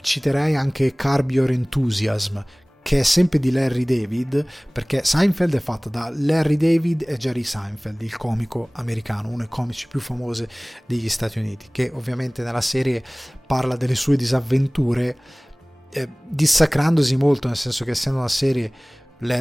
citerei anche Carb Your Enthusiasm, che è sempre di Larry David, perché Seinfeld è fatto da Larry David e Jerry Seinfeld, il comico americano, uno dei comici più famosi degli Stati Uniti, che ovviamente nella serie parla delle sue disavventure, eh, dissacrandosi molto, nel senso che essendo una serie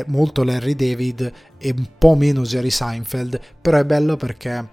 molto Larry David e un po' meno Jerry Seinfeld, però è bello perché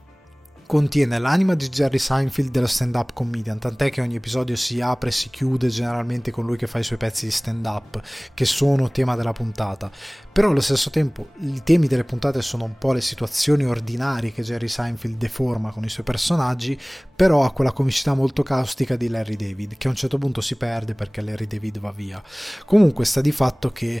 contiene l'anima di Jerry Seinfeld dello stand-up comedian, tant'è che ogni episodio si apre e si chiude generalmente con lui che fa i suoi pezzi di stand-up, che sono tema della puntata. Però allo stesso tempo i temi delle puntate sono un po' le situazioni ordinarie che Jerry Seinfeld deforma con i suoi personaggi, però ha quella comicità molto caustica di Larry David, che a un certo punto si perde perché Larry David va via. Comunque sta di fatto che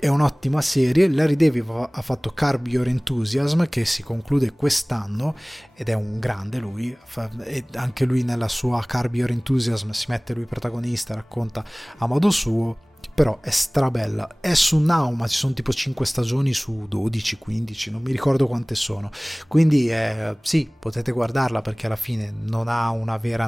è un'ottima serie. Larry David ha fatto Carb Your Enthusiasm che si conclude quest'anno ed è un grande lui. E anche lui nella sua Carb Your Enthusiasm si mette lui protagonista, racconta a modo suo. Però è strabella. È su Now, ma ci sono tipo 5 stagioni su 12, 15, non mi ricordo quante sono. Quindi eh, sì, potete guardarla perché alla fine non ha una vera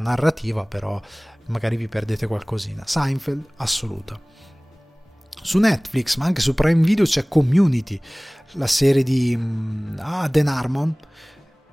narrativa, però magari vi perdete qualcosina. Seinfeld, assoluta. Su Netflix, ma anche su Prime Video c'è Community, la serie di mm, ah, Dan Harmon.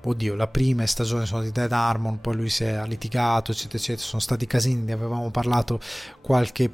Oddio, la prima stagione sono di Dan Harmon, poi lui si è litigato, eccetera, eccetera. Sono stati casini, ne avevamo parlato qualche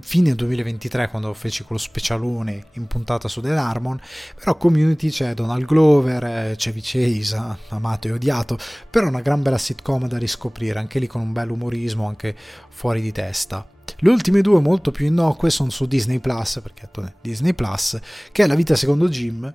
fine 2023 quando feci quello specialone in puntata su The Harmon però community c'è Donald Glover eh, Chevy Chase amato e odiato però una gran bella sitcom da riscoprire anche lì con un bel umorismo anche fuori di testa le ultime due molto più innocue sono su Disney Plus, perché è Disney Plus, che è La vita secondo Jim,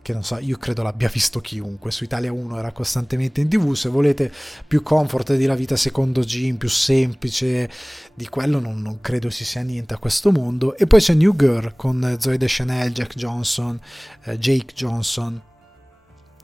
che non so, io credo l'abbia visto chiunque, su Italia 1 era costantemente in tv, se volete più comfort di La vita secondo Jim, più semplice, di quello non, non credo ci sia niente a questo mondo. E poi c'è New Girl con Zoe Deschanel, Jack Johnson, eh, Jake Johnson,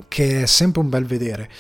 che è sempre un bel vedere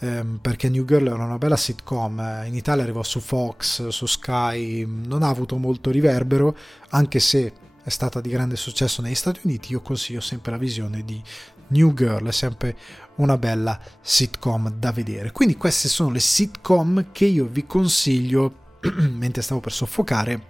ehm, perché New Girl era una bella sitcom, eh, in Italia arrivò su Fox, su Sky, non ha avuto molto riverbero, anche se è stata di grande successo negli Stati Uniti, io consiglio sempre la visione di New Girl, è sempre una bella sitcom da vedere. Quindi queste sono le sitcom che io vi consiglio, mentre stavo per soffocare,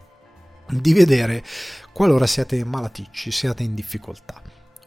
di vedere qualora siate malaticci, siate in difficoltà.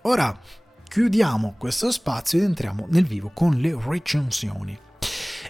Ora chiudiamo questo spazio ed entriamo nel vivo con le recensioni.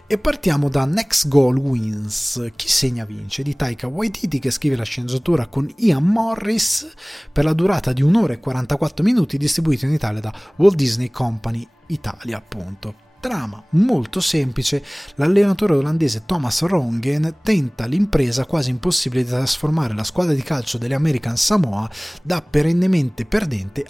E partiamo da Next Goal Wins, chi segna vince, di Taika Waititi che scrive la sceneggiatura con Ian Morris per la durata di un'ora e 44 minuti distribuito in Italia da Walt Disney Company Italia appunto. Trama molto semplice, l'allenatore olandese Thomas Rongen tenta l'impresa quasi impossibile di trasformare la squadra di calcio delle American Samoa da perennemente perdente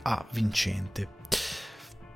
a vincente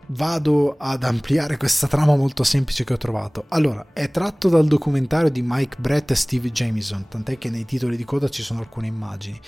vado ad ampliare questa trama molto semplice che ho trovato. Allora, è tratto dal documentario di Mike Brett e Steve Jamison, tant'è che nei titoli di coda ci sono alcune immagini,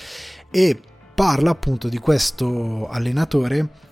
e parla appunto di questo allenatore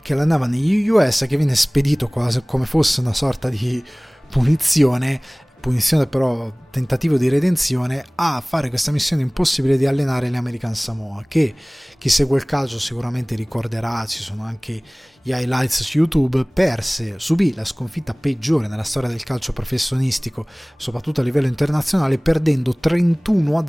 che allenava negli US che viene spedito quasi come fosse una sorta di punizione punizione però tentativo di redenzione a fare questa missione impossibile di allenare le American Samoa che chi segue il calcio sicuramente ricorderà ci sono anche gli highlights su YouTube perse subì la sconfitta peggiore nella storia del calcio professionistico soprattutto a livello internazionale perdendo 31 a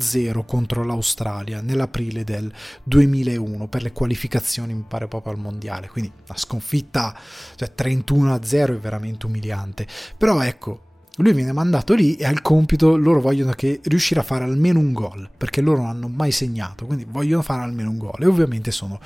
0 contro l'Australia nell'aprile del 2001 per le qualificazioni mi pare proprio al mondiale. Quindi la sconfitta cioè 31 a 0 è veramente umiliante. Però ecco lui viene mandato lì e ha il compito, loro vogliono che riuscire a fare almeno un gol, perché loro non hanno mai segnato, quindi vogliono fare almeno un gol e ovviamente sono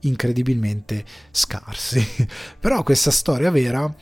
incredibilmente scarsi. Però questa storia vera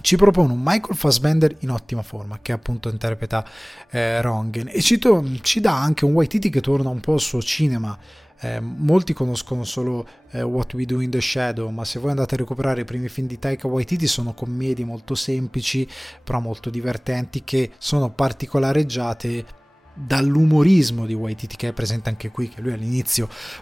ci propone un Michael Fassbender in ottima forma, che appunto interpreta eh, Rongen, e ci, to- ci dà anche un Waititi che torna un po' al suo cinema eh, molti conoscono solo eh, What We Do in the Shadow, ma se voi andate a recuperare i primi film di Taika Waititi sono commedie molto semplici, però molto divertenti, che sono particolareggiate dall'umorismo di Waititi che è presente anche qui, che lui all'inizio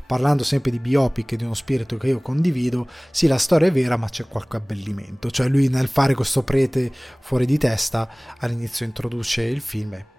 parlando sempre di biopic e di uno spirito che io condivido, sì la storia è vera ma c'è qualche abbellimento, cioè lui nel fare questo prete fuori di testa all'inizio introduce il film e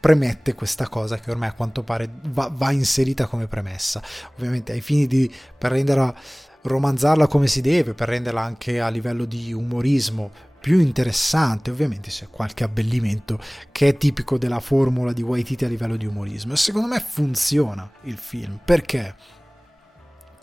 premette questa cosa che ormai a quanto pare va, va inserita come premessa. Ovviamente ai fini di per renderla romanzarla come si deve, per renderla anche a livello di umorismo più interessante, ovviamente c'è qualche abbellimento che è tipico della formula di Waititi a livello di umorismo. Secondo me funziona il film. Perché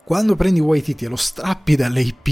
quando prendi Waititi e lo strappi dall'AP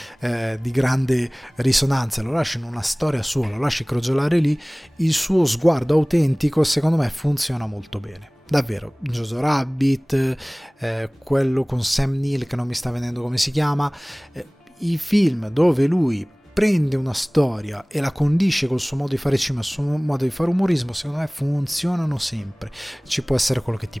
eh, di grande risonanza, lo lasci in una storia sua, lo lasci crogiolare lì, il suo sguardo autentico secondo me funziona molto bene. Davvero, Jojo Rabbit, eh, quello con Sam Neill che non mi sta venendo come si chiama, eh, i film dove lui prende una storia e la condisce col suo modo di fare cinema, il suo modo di fare umorismo, secondo me funzionano sempre. Ci può essere quello che ti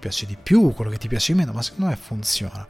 piace di più, quello che ti piace di meno, ma secondo me funziona.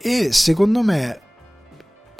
E secondo me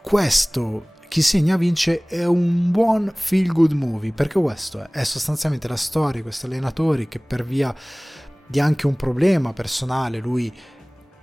questo chi segna vince è un buon feel good movie perché questo è, sostanzialmente la storia di questi allenatori che per via di anche un problema personale lui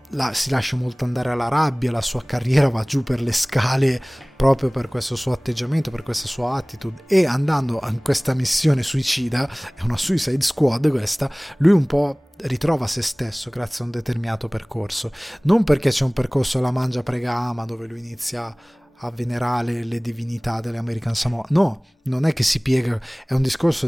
la, si lascia molto andare alla rabbia, la sua carriera va giù per le scale proprio per questo suo atteggiamento, per questa sua attitude. E andando in questa missione suicida, è una suicide squad questa, lui un po' ritrova se stesso grazie a un determinato percorso, non perché c'è un percorso alla mangia prega ama dove lui inizia a venerare le divinità delle American Samoa, no, non è che si piega, è un discorso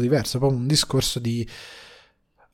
diverso, è proprio un discorso di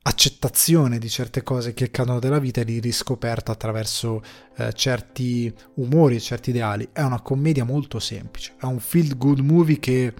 accettazione di certe cose che accadono della vita e di riscoperta attraverso eh, certi umori e certi ideali. È una commedia molto semplice, è un feel good movie che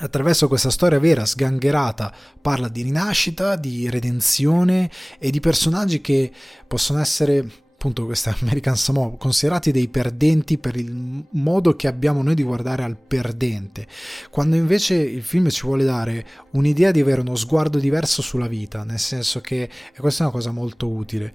attraverso questa storia vera, sgangherata, parla di rinascita, di redenzione e di personaggi che possono essere appunto questa American Samoa, considerati dei perdenti per il modo che abbiamo noi di guardare al perdente, quando invece il film ci vuole dare un'idea di avere uno sguardo diverso sulla vita, nel senso che e questa è una cosa molto utile.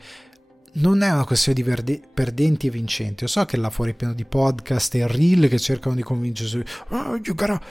Non è una questione di verde- perdenti e vincenti. Io so che là fuori è pieno di podcast e reel che cercano di convincersi. Oh, you gotta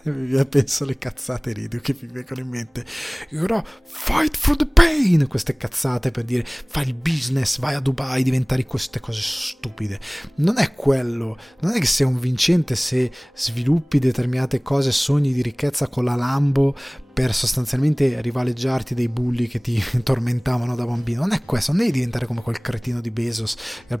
penso alle cazzate rido che mi vengono in mente. Però fight for the pain! Queste cazzate per dire fai il business, vai a Dubai, diventare queste cose stupide. Non è quello. Non è che sei un vincente se sviluppi determinate cose, sogni di ricchezza con la Lambo per sostanzialmente rivaleggiarti dei bulli che ti tormentavano da bambino. Non è questo, non devi diventare come quel cretino di Bezos che al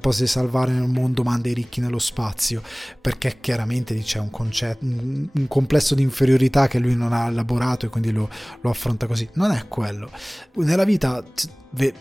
posto di salvare nel mondo manda i ricchi nello spazio, perché chiaramente c'è un, concetto, un, complesso di inferiorità che lui non ha elaborato e quindi lo, lo affronta così. Non è quello. Nella vita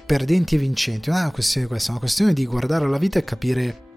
perdenti e vincenti non è una questione di questo, è una questione di guardare la vita e capire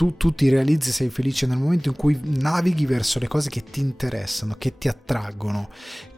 tu, tu, ti realizzi sei felice nel momento in cui navighi verso le cose che ti interessano, che ti attraggono,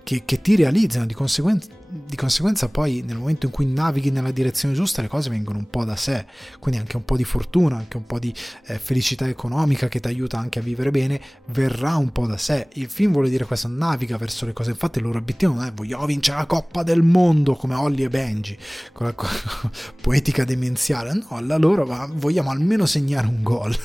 che, che ti realizzano, di conseguenza, di conseguenza poi nel momento in cui navighi nella direzione giusta le cose vengono un po' da sé, quindi anche un po' di fortuna, anche un po' di eh, felicità economica che ti aiuta anche a vivere bene, verrà un po' da sé. Il film vuole dire questo, naviga verso le cose, infatti il loro obiettivo non è vogliamo vincere la Coppa del Mondo come Holly e Benji, con la poetica demenziale, no, la loro ma vogliamo almeno segnare un gol.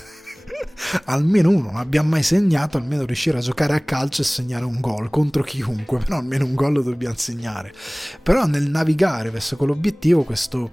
Almeno uno, non abbiamo mai segnato, almeno riuscire a giocare a calcio e segnare un gol contro chiunque, però almeno un gol lo dobbiamo segnare. Però nel navigare verso quell'obiettivo questo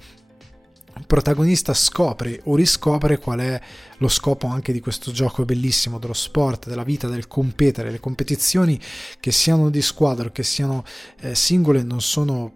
protagonista scopre o riscopre qual è lo scopo anche di questo gioco bellissimo dello sport, della vita, del competere. Le competizioni che siano di squadra o che siano eh, singole non sono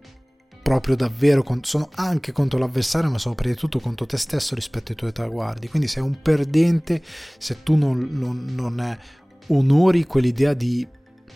proprio davvero, sono anche contro l'avversario, ma sono prima di tutto contro te stesso rispetto ai tuoi traguardi. Quindi sei un perdente se tu non, non, non onori quell'idea di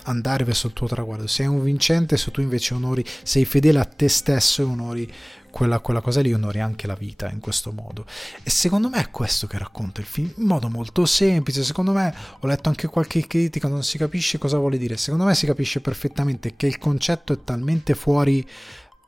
andare verso il tuo traguardo. Sei un vincente se tu invece onori, sei fedele a te stesso e onori quella, quella, cosa lì, onori anche la vita in questo modo. E secondo me è questo che racconta il film, in modo molto semplice. Secondo me, ho letto anche qualche critica, non si capisce cosa vuole dire. Secondo me si capisce perfettamente che il concetto è talmente fuori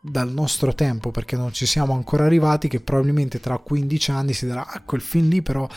dal nostro tempo perché non ci siamo ancora arrivati che probabilmente tra 15 anni si dirà ah quel film lì però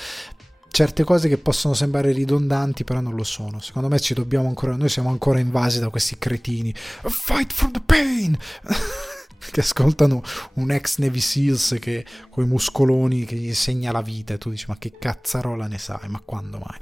certe cose che possono sembrare ridondanti però non lo sono. Secondo me ci dobbiamo ancora noi siamo ancora invasi da questi cretini. Fight for the pain! Che ascoltano un ex Navy Seals che con i muscoloni che gli insegna la vita e tu dici ma che cazzarola ne sai? Ma quando mai?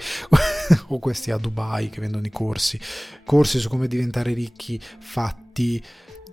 O questi a Dubai che vendono i corsi. Corsi su come diventare ricchi fatti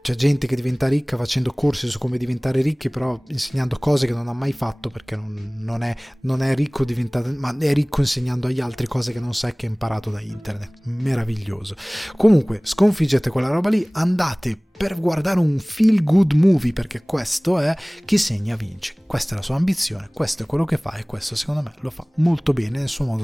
c'è gente che diventa ricca facendo corsi su come diventare ricchi, però insegnando cose che non ha mai fatto perché non, non, è, non è, ricco diventato, ma è ricco insegnando agli altri cose che non sai che ha imparato da internet. Meraviglioso. Comunque, sconfiggete quella roba lì, andate per guardare un feel good movie perché questo è chi segna vince. Questa è la sua ambizione, questo è quello che fa e questo secondo me lo fa molto bene nel suo modo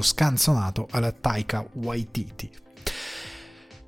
scanzonato alla Taika Waititi.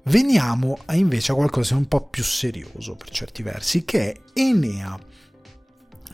Veniamo a invece a qualcosa di un po' più serioso per certi versi, che è Enea.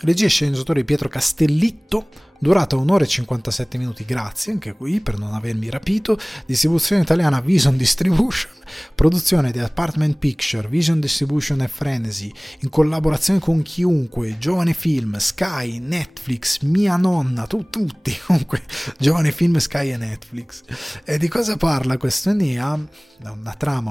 Regia e sceneggiatore Pietro Castellitto, durata un'ora e 57 minuti, grazie anche qui per non avermi rapito, distribuzione italiana Vision Distribution, produzione di Apartment Picture, Vision Distribution e Frenzy, in collaborazione con chiunque, Giovane Film, Sky, Netflix, Mia Nonna, tu, tutti, comunque, Giovane Film, Sky e Netflix. E di cosa parla questo Enea? Una trama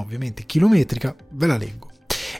ovviamente chilometrica, ve la leggo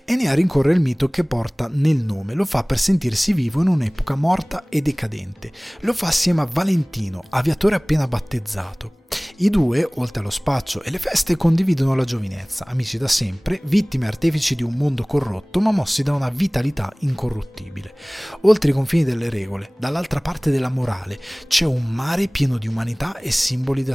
e ne ha rincorre il mito che porta nel nome. Lo fa per sentirsi vivo in un'epoca morta e decadente. Lo fa assieme a Valentino, aviatore appena battezzato. I due, oltre allo spaccio e le feste, condividono la giovinezza, amici da sempre, vittime artefici di un mondo corrotto ma mossi da una vitalità incorruttibile. Oltre i confini delle regole, dall'altra parte della morale, c'è un mare pieno di umanità e simboli da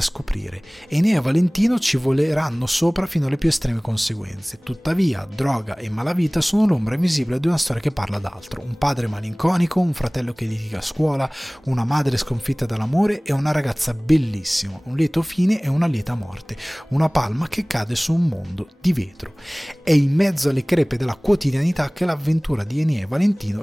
scoprire, e Nea e Valentino ci voleranno sopra fino alle più estreme conseguenze. Tuttavia, droga e malavita sono l'ombra invisibile di una storia che parla d'altro, un padre malinconico, un fratello che litiga a scuola, una madre sconfitta dall'amore e una ragazza bellissima, un lieto fine e una lieta morte, una palma che cade su un mondo di vetro. È in mezzo alle crepe della quotidianità che l'avventura di Enea e Valentino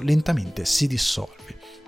lentamente si dissolve.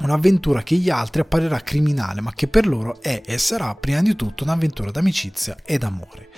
Un'avventura che agli altri apparirà criminale, ma che per loro è e sarà prima di tutto un'avventura d'amicizia e d'amore.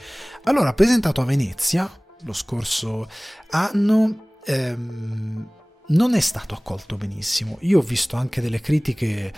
Allora, presentato a Venezia lo scorso anno, ehm, non è stato accolto benissimo. Io ho visto anche delle critiche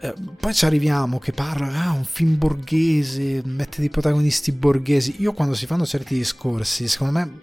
eh, poi ci arriviamo che parla, ah, un film borghese, mette dei protagonisti borghesi. Io quando si fanno certi discorsi, secondo me,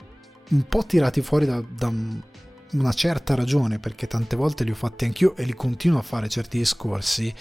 un po' tirati fuori da, da una certa ragione, perché tante volte li ho fatti anch'io e li continuo a fare certi discorsi,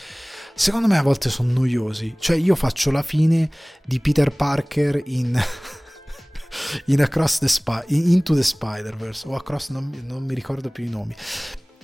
secondo me a volte sono noiosi. Cioè io faccio la fine di Peter Parker in... in Across the Spy, Into the Spider-Verse o Across, non, non mi ricordo più i nomi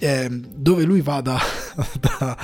eh, dove lui va da, da,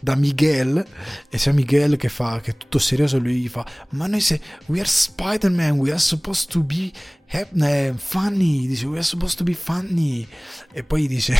da, Miguel e c'è Miguel che fa che tutto serioso lui gli fa ma noi se we are Spider-Man we are supposed to be funny dice we are supposed to be funny e poi dice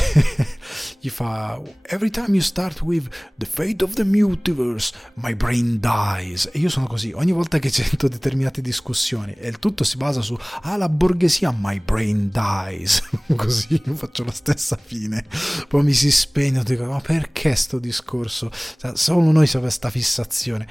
gli fa every time you start with the fate of the multiverse my brain dies. E io sono così ogni volta che sento determinate discussioni e il tutto si basa su ah la borghesia my brain dies. Così faccio la stessa fine. Poi mi si spegne dico ma perché sto discorso? Solo noi sappiamo questa fissazione.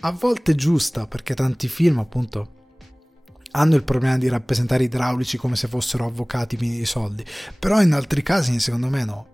A volte giusta perché tanti film appunto hanno il problema di rappresentare idraulici come se fossero avvocati pieni di soldi, però in altri casi secondo me no.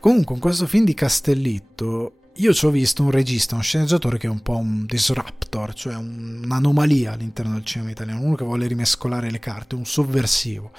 Comunque in questo film di Castellitto io ci ho visto un regista, un sceneggiatore che è un po' un disruptor, cioè un'anomalia all'interno del cinema italiano, uno che vuole rimescolare le carte, un sovversivo,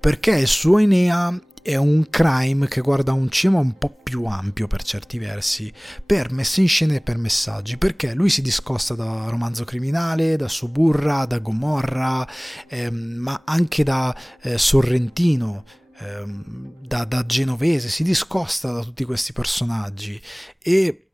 perché il suo Enea è un crime che guarda un cinema un po' più ampio per certi versi, per messe in scena e per messaggi, perché lui si discosta da romanzo criminale, da Suburra, da Gomorra, ehm, ma anche da eh, Sorrentino, ehm, da, da Genovese, si discosta da tutti questi personaggi. E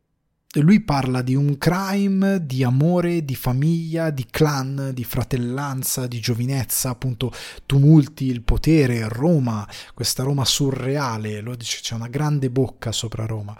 lui parla di un crime, di amore, di famiglia, di clan, di fratellanza, di giovinezza, appunto tumulti, il potere, Roma, questa Roma surreale, lo dice c'è una grande bocca sopra Roma.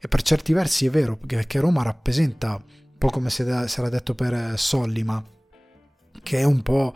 E per certi versi è vero perché Roma rappresenta un po' come si era detto per Sollima che è un po'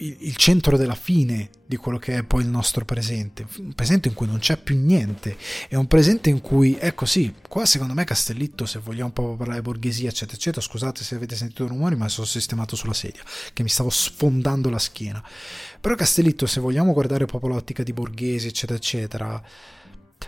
il centro della fine di quello che è poi il nostro presente, un presente in cui non c'è più niente, è un presente in cui, ecco sì, qua secondo me Castellitto, se vogliamo po' parlare borghesia, eccetera, eccetera, scusate se avete sentito rumori, ma sono sistemato sulla sedia, che mi stavo sfondando la schiena, però Castellitto, se vogliamo guardare proprio l'ottica di borghesi, eccetera, eccetera,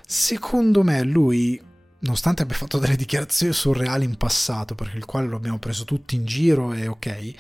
secondo me lui nonostante abbia fatto delle dichiarazioni surreali in passato, per il quale lo abbiamo preso tutti in giro e ok,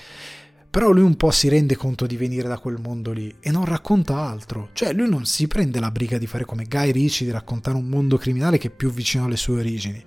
però lui un po' si rende conto di venire da quel mondo lì e non racconta altro. Cioè lui non si prende la briga di fare come Guy Ritchie, di raccontare un mondo criminale che è più vicino alle sue origini.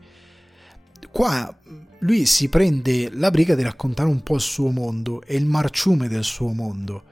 Qua lui si prende la briga di raccontare un po' il suo mondo e il marciume del suo mondo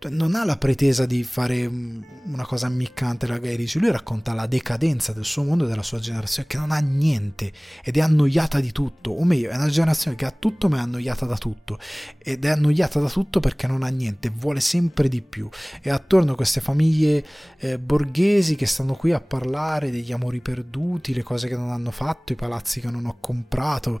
non ha la pretesa di fare una cosa ammiccante la Guy Ritchie, lui racconta la decadenza del suo mondo e della sua generazione che non ha niente ed è annoiata di tutto, o meglio è una generazione che ha tutto ma è annoiata da tutto. Ed è annoiata da tutto perché non ha niente, vuole sempre di più. E attorno a queste famiglie eh, borghesi che stanno qui a parlare degli amori perduti, le cose che non hanno fatto, i palazzi che non ho comprato,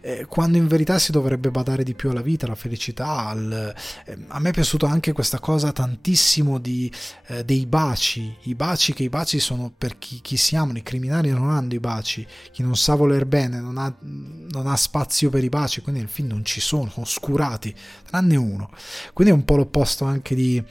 eh, quando in verità si dovrebbe badare di più alla vita, alla felicità, al... eh, a me è piaciuto anche questa cosa cosa tantissimo di, eh, dei baci, i baci che i baci sono per chi, chi, si amano, i criminali non hanno i baci, chi non sa voler bene non ha, non ha spazio per i baci, quindi nel film non ci sono, sono oscurati, tranne uno. Quindi è un po' l'opposto anche di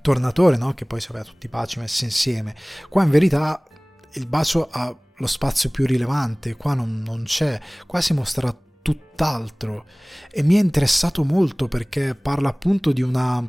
Tornatore, no? che poi si aveva tutti i baci messi insieme. Qua in verità il bacio ha lo spazio più rilevante, qua non, non c'è, qua si mostra tutt'altro. E mi è interessato molto perché parla appunto di una,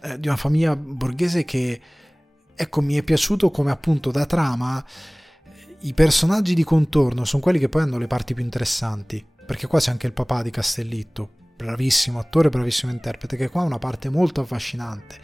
eh, di una famiglia borghese che ecco mi è piaciuto come appunto da trama i personaggi di contorno sono quelli che poi hanno le parti più interessanti perché qua c'è anche il papà di Castellitto bravissimo attore bravissimo interprete che qua ha una parte molto affascinante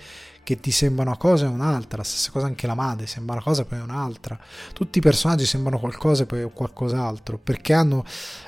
che ti sembra una cosa e un'altra, la stessa cosa anche la madre, sembra una cosa e poi un'altra. Tutti i personaggi sembrano qualcosa e poi qualcos'altro, perché hanno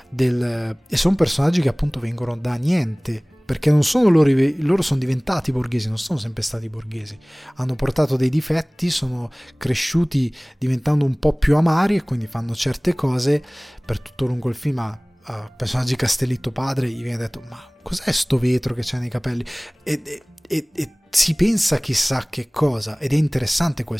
del... e sono personaggi che appunto vengono da niente, perché non sono loro, loro sono diventati borghesi, non sono sempre stati borghesi, hanno portato dei difetti, sono cresciuti diventando un po' più amari e quindi fanno certe cose per tutto lungo il film. A, a personaggi Castellitto padre gli viene detto ma cos'è sto vetro che c'è nei capelli e, e, e, e si pensa chissà che cosa ed è interessante quel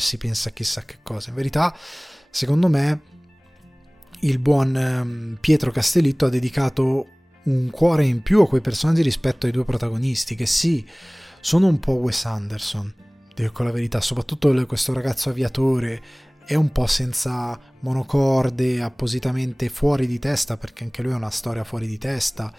si pensa chissà che cosa. In verità, secondo me, il buon ehm, Pietro Castellitto ha dedicato un cuore in più a quei personaggi rispetto ai due protagonisti, che sì, sono un po' Wes Anderson, dico la verità, soprattutto questo ragazzo aviatore è un po' senza monocorde, appositamente fuori di testa, perché anche lui ha una storia fuori di testa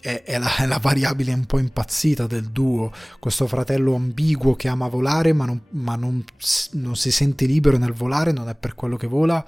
è, è, la, è, la, variabile un po' impazzita del duo, questo fratello ambiguo che ama volare ma, non, ma non, non, si sente libero nel volare, non è per quello che vola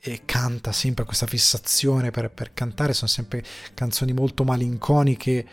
e canta sempre questa fissazione per, per cantare, sono sempre canzoni molto malinconiche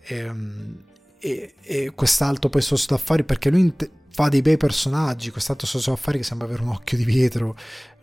ehm, e, e, quest'altro poi socio d'affari perché lui fa dei bei personaggi, quest'altro socio d'affari che sembra avere un occhio di vetro,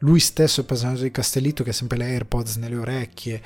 lui stesso il personaggio di Castellitto che ha sempre le AirPods nelle orecchie.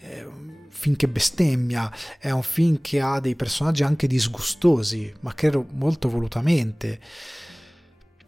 Eh, film che bestemmia, è un film che ha dei personaggi anche disgustosi, ma credo molto volutamente,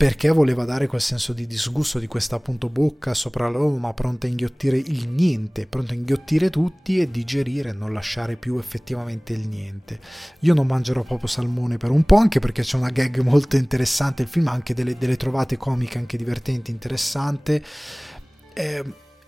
perché voleva dare quel senso di disgusto di questa appunto bocca sopra l'uomo, pronta a inghiottire il niente, pronta a inghiottire tutti e digerire, non lasciare più effettivamente il niente. Io non mangerò proprio salmone per un po', anche perché c'è una gag molto interessante, il film ha anche delle, delle trovate comiche, anche divertenti, interessante. Eh,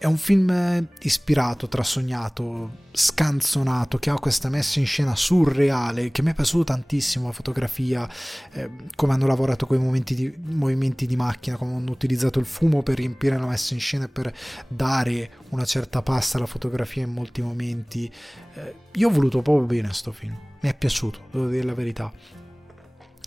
è un film ispirato, trasognato, scanzonato, che ha questa messa in scena surreale, che mi è piaciuto tantissimo la fotografia, eh, come hanno lavorato con i di, movimenti di macchina, come hanno utilizzato il fumo per riempire la messa in scena e per dare una certa pasta alla fotografia in molti momenti. Eh, io ho voluto proprio bene questo film, mi è piaciuto, devo dire la verità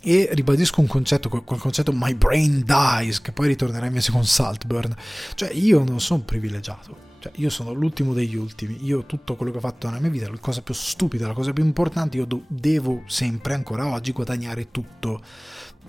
e ribadisco un concetto, quel concetto My Brain Dies, che poi ritornerà invece con Saltburn. Cioè, io non sono privilegiato. Cioè, io sono l'ultimo degli ultimi. Io tutto quello che ho fatto nella mia vita, la cosa più stupida, la cosa più importante, io do- devo sempre, ancora oggi, guadagnare tutto.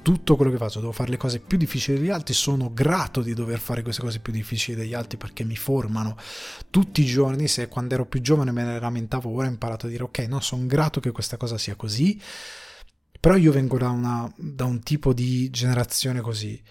Tutto quello che faccio, devo fare le cose più difficili degli altri. Sono grato di dover fare queste cose più difficili degli altri perché mi formano tutti i giorni. Se quando ero più giovane me ne lamentavo, ora ho imparato a dire: Ok, no, sono grato che questa cosa sia così però io vengo da, una, da un tipo di generazione così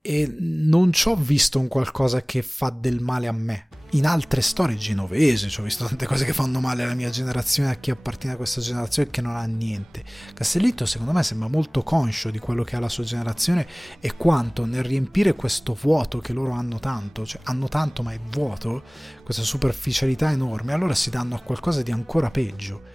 e non ci ho visto un qualcosa che fa del male a me. In altre storie genovesi ci ho visto tante cose che fanno male alla mia generazione, a chi appartiene a questa generazione e che non ha niente. Castellitto secondo me sembra molto conscio di quello che ha la sua generazione e quanto nel riempire questo vuoto che loro hanno tanto, cioè hanno tanto ma è vuoto, questa superficialità enorme, allora si danno a qualcosa di ancora peggio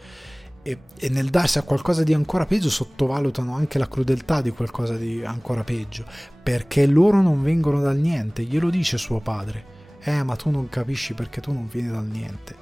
e, e, nel darsi a qualcosa di ancora peggio sottovalutano anche la crudeltà di qualcosa di ancora peggio, perché loro non vengono dal niente, glielo dice suo padre. Eh, ma tu non capisci perché tu non vieni dal niente.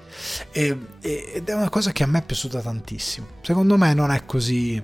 E, e, ed è una cosa che a me è piaciuta tantissimo. Secondo me non è così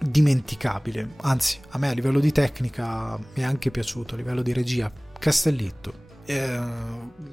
dimenticabile, anzi, a me a livello di tecnica mi è anche piaciuto, a livello di regia, Castellitto, eh,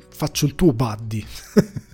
faccio il tuo buddy.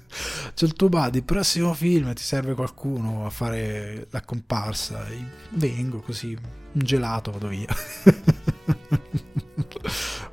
C'è il tuo buddy, il prossimo film ti serve qualcuno a fare la comparsa. Vengo così, un gelato, vado via.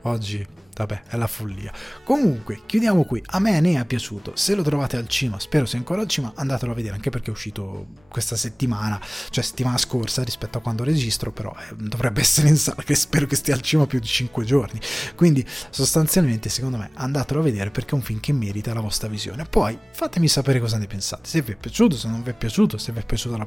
Oggi Vabbè, è la follia. Comunque, chiudiamo qui. A me ne è piaciuto. Se lo trovate al cinema, spero sia ancora al cinema, andatelo a vedere anche perché è uscito questa settimana, cioè settimana scorsa rispetto a quando registro, però eh, dovrebbe essere in sala, che spero che stia al cinema più di 5 giorni. Quindi, sostanzialmente, secondo me, andatelo a vedere perché è un film che merita la vostra visione. Poi, fatemi sapere cosa ne pensate. Se vi è piaciuto, se non vi è piaciuto, se vi è piaciuta la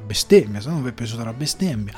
bestemmia, se non vi è piaciuta la bestemmia.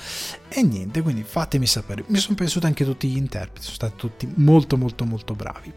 E niente, quindi fatemi sapere. Mi sono piaciuti anche tutti gli interpreti, sono stati tutti molto, molto, molto molto bravi.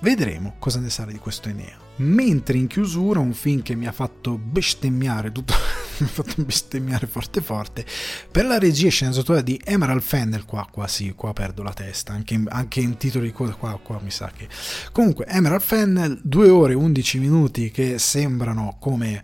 Vedremo cosa ne sarà di questo Enea. Mentre in chiusura un film che mi ha fatto bestemmiare tutto, mi ha fatto bestemmiare forte forte per la regia e sceneggiatura di Emerald Fennel qua, qua sì, qua perdo la testa anche in, anche in titoli qua, qua, qua mi sa che comunque Emerald Fennel 2 ore e 11 minuti che sembrano come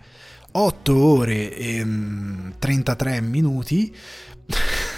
8 ore e 33 mm, minuti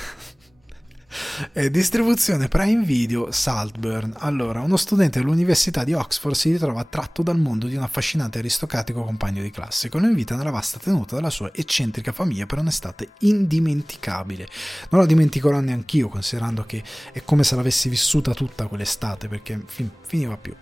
Eh, distribuzione Prime Video Saltburn. Allora, uno studente dell'Università di Oxford si ritrova attratto dal mondo di un affascinante aristocratico compagno di classe, con in vita nella vasta tenuta della sua eccentrica famiglia per un'estate indimenticabile. Non la dimenticherò neanche io, considerando che è come se l'avessi vissuta tutta quell'estate, perché fin- finiva più.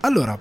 Allora,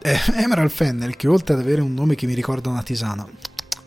eh, Emerald Fennel, che oltre ad avere un nome che mi ricorda una tisana,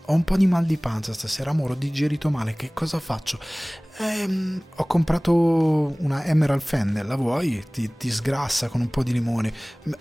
ho un po' di mal di pancia stasera, amore, ho digerito male, che cosa faccio? Ehm, ho comprato una Emerald Fennel, la vuoi? Ti, ti, sgrassa con un po' di limone.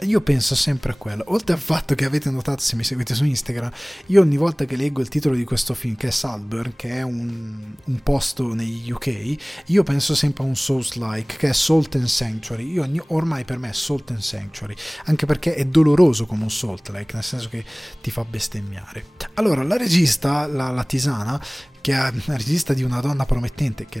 Io penso sempre a quello. Oltre al fatto che avete notato, se mi seguite su Instagram, io ogni volta che leggo il titolo di questo film, che è Saltburn, che è un, un posto negli UK, io penso sempre a un Souls-like, che è Salt and Sanctuary. Io ogni, ormai per me è Salt and Sanctuary, anche perché è doloroso come un Salt-like, nel senso che ti fa bestemmiare. Allora, la regista, la, la tisana, che è una regista di una donna promettente, che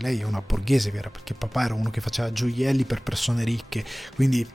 lei è una borghese vera, perché papà era uno che faceva gioielli per persone ricche, quindi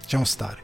lasciamo stare.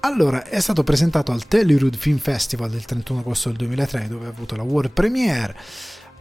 Allora, è stato presentato al Telluride Film Festival del 31 agosto del 2003, dove ha avuto la world premiere,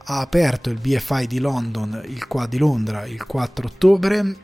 ha aperto il BFI di London, il qua di Londra, il 4 ottobre,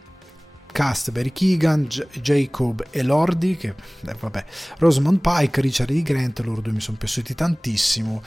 cast Barry Keegan, J- Jacob Elordi, che eh, vabbè, Rosamund Pike, Richard E. Grant, loro due mi sono piaciuti tantissimo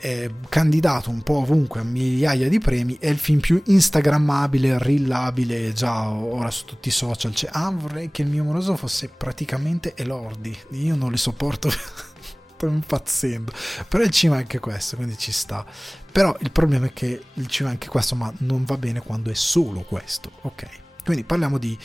eh, candidato un po' ovunque a migliaia di premi, è il film più instagrammabile, rillabile già ora su tutti i social. Cioè, ah, vorrei che il mio moroso fosse praticamente Elordi. Io non li sopporto. sto impazzendo. Però il cinema è anche questo, quindi ci sta. Però il problema è che il cinema è anche questo, ma non va bene quando è solo questo. Ok. Quindi parliamo di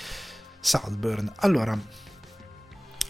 Salburn. Allora,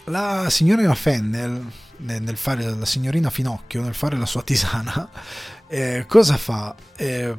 la signorina Fennel nel fare la signorina Finocchio, nel fare la sua tisana, eh, cosa fa? Eh,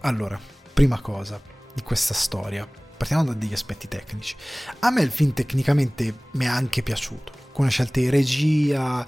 allora, prima cosa di questa storia, partiamo dagli aspetti tecnici. A me il film tecnicamente mi è anche piaciuto, le scelte di regia,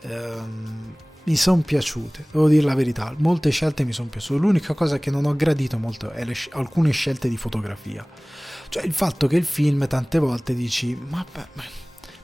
ehm, mi sono piaciute, devo dire la verità, molte scelte mi sono piaciute, l'unica cosa che non ho gradito molto è le, alcune scelte di fotografia. Cioè il fatto che il film tante volte dici, ma, ma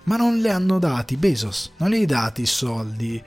ma non le hanno dati Bezos, non le hai dati i soldi,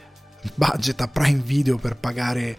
budget a Prime Video per pagare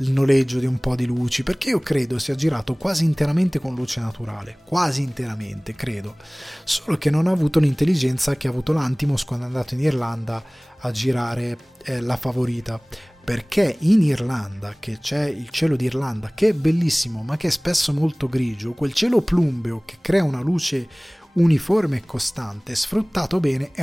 il noleggio di un po' di luci, perché io credo sia girato quasi interamente con luce naturale, quasi interamente, credo. Solo che non ha avuto l'intelligenza che ha avuto l'Antimos quando è andato in Irlanda a girare eh, la favorita. Perché in Irlanda, che c'è il cielo d'Irlanda, che è bellissimo, ma che è spesso molto grigio, quel cielo plumbeo che crea una luce uniforme e costante, sfruttato bene, è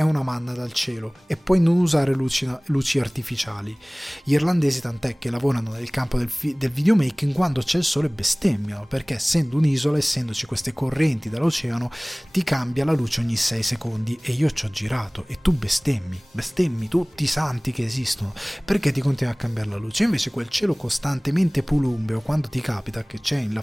una manna dal cielo e puoi non usare luci, luci artificiali. Gli irlandesi tant'è che lavorano nel campo del, fi- del videomaking quando c'è il sole bestemmiano, perché essendo un'isola, essendoci queste correnti dall'oceano, ti cambia la luce ogni 6 secondi e io ci ho girato e tu bestemmi, bestemmi tutti i santi che esistono, perché ti continua a cambiare la luce. Invece quel cielo costantemente pulumbeo, quando ti capita che c'è in la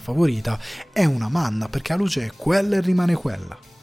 favorita, è una manna, perché la luce è quella e rimane quella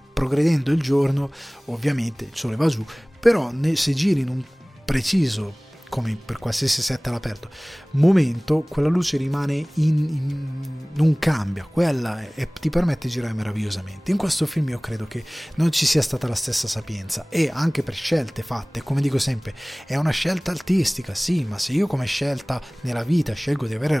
progredendo il giorno, ovviamente il sole va giù, però se giri in un preciso come per qualsiasi set all'aperto momento quella luce rimane in, in non cambia quella è, ti permette di girare meravigliosamente. In questo film io credo che non ci sia stata la stessa sapienza e anche per scelte fatte come dico sempre è una scelta artistica sì ma se io come scelta nella vita scelgo di avere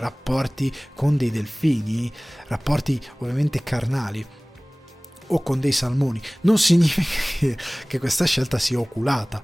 rapporti con dei delfini rapporti ovviamente carnali o con dei salmoni, non significa che, questa scelta sia oculata.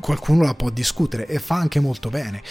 Qualcuno la può discutere e fa anche molto bene.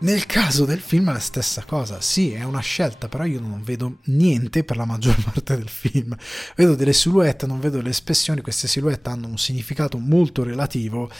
Nel caso del film è la stessa cosa, sì, è una scelta, però io non vedo niente per la maggior parte del film. Vedo delle silhouette, non vedo le espressioni, queste silhouette hanno un significato molto relativo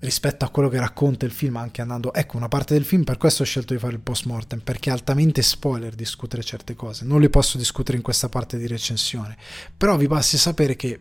rispetto a quello che racconta il film, anche andando... Ecco, una parte del film, per questo ho scelto di fare il post mortem, perché è altamente spoiler discutere certe cose. Non le posso discutere in questa parte di recensione, però vi basti sapere che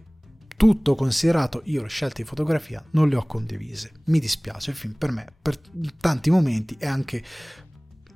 tutto considerato, io le scelte di fotografia non le ho condivise. Mi dispiace, il film per me, per tanti momenti, è anche,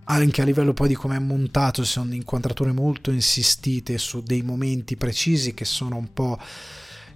anche a livello poi di come è montato, sono inquadrature molto insistite su dei momenti precisi che sono un po'...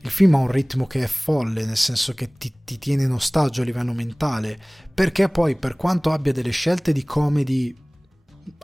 Il film ha un ritmo che è folle, nel senso che ti, ti tiene in ostaggio a livello mentale, perché poi per quanto abbia delle scelte di comedy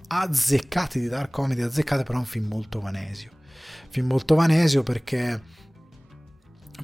azzeccate, di dark comedy azzeccate, però è un film molto vanesio. Film molto vanesio perché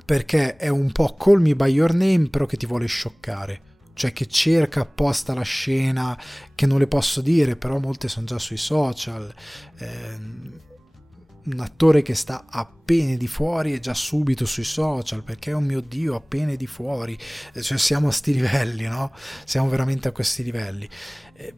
perché è un po' Call Me By Your Name però che ti vuole scioccare cioè che cerca apposta la scena che non le posso dire però molte sono già sui social eh, un attore che sta appena di fuori e già subito sui social perché oh mio dio appena di fuori. Cioè siamo a sti livelli no? Siamo veramente a questi livelli. Eh,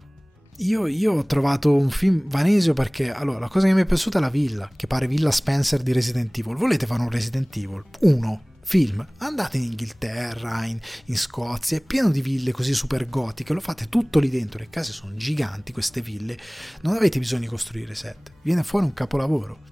io, io, ho trovato un film vanesio perché allora la cosa che mi è piaciuta è la villa, che pare Villa Spencer di Resident Evil. Volete fare un Resident Evil? Uno, film, andate in Inghilterra, in, in, Scozia, è pieno di ville così super gotiche, lo fate tutto lì dentro, le case sono giganti queste ville, non avete bisogno di costruire set, viene fuori un capolavoro.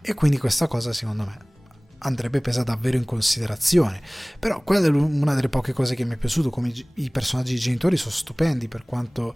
E quindi questa cosa secondo me andrebbe presa davvero in considerazione. Però quella è una delle poche cose che mi è piaciuto, come i personaggi genitori sono stupendi per quanto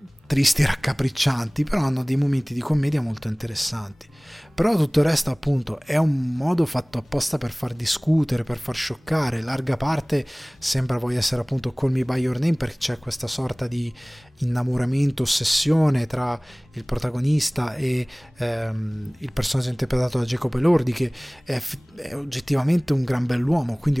tristi e raccapriccianti, però hanno dei momenti di commedia molto interessanti. Però tutto il resto, appunto, è un modo fatto apposta per far discutere, per far scioccare. Larga parte sembra voglia essere appunto Call Me By Your Name perché c'è questa sorta di innamoramento, ossessione tra il protagonista e ehm, il personaggio interpretato da Jacopo Elordi che è, è, oggettivamente un gran bell'uomo, quindi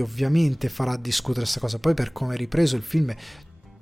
ovviamente farà discutere questa cosa. Poi per come è ripreso il film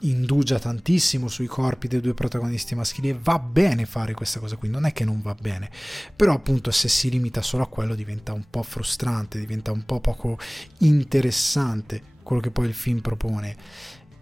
indugia tantissimo sui corpi dei due protagonisti maschili e va bene fare questa cosa qui, non è che non va bene, però appunto se si limita solo a quello diventa un po' frustrante, diventa un po' poco interessante quello che poi il film propone.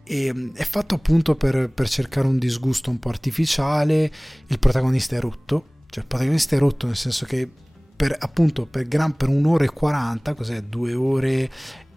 E, mm, è fatto appunto per, per cercare un disgusto un po' artificiale, il protagonista è rotto, cioè il protagonista è rotto nel senso che per, appunto per, gran, per un'ora e 40, cos'è? Due ore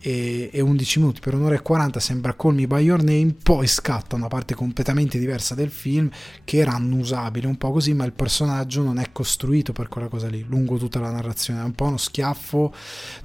e, e 11 minuti per un'ora e 40 sembra Call Me By Your Name poi scatta una parte completamente diversa del film che era annusabile un po' così ma il personaggio non è costruito per quella cosa lì. Lungo tutta la narrazione è un po' uno schiaffo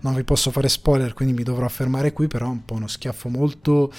non vi posso fare spoiler quindi mi dovrò fermare qui però è un po' uno schiaffo molto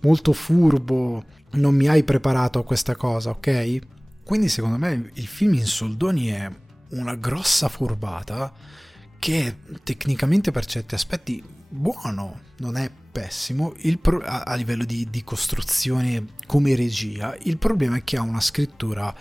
molto furbo. Non mi hai preparato a questa cosa ok? Quindi secondo me il film in soldoni è una grossa furbata che tecnicamente per certi aspetti buono, non è pessimo pro- a-, a, livello di, di costruzione come regia. Il problema è che ha una scrittura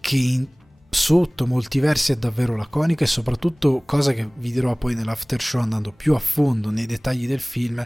che in- sotto molti versi è davvero laconica e soprattutto, cosa che vi dirò poi nell'after show andando più a fondo nei dettagli del film,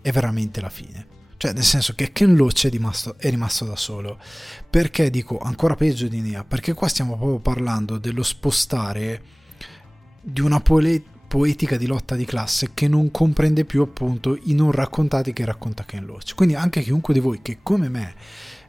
è veramente la fine. Cioè, nel senso che Ken Loach è rimasto, è rimasto da solo. Perché dico ancora peggio di Nia? Perché qua stiamo proprio parlando dello spostare di una pole- poetica di lotta di classe che non comprende più appunto i non raccontati che racconta Ken Loach. Quindi anche chiunque di voi che come me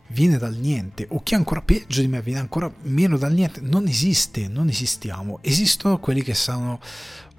viene dal niente o chi ancora peggio di me viene ancora meno dal niente, non esiste, non esistiamo. Esistono quelli che sono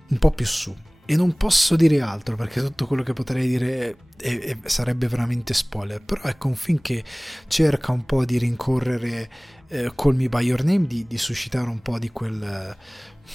un po' più su. E non posso dire altro perché tutto quello che potrei dire è, è, sarebbe veramente spoiler. Però ecco un film che cerca un po' di rincorrere eh, Call Me By Your Name, di, di suscitare un po' di quel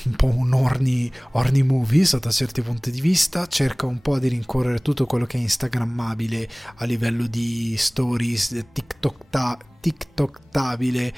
un po' un horny, horny movie sotto certi punti di vista, cerca un po' di rincorrere tutto quello che è instagrammabile a livello di stories, TikTok, ta, TikToktabile,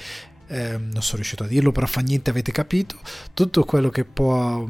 eh, non sono riuscito a dirlo, però fa niente, avete capito, tutto quello che può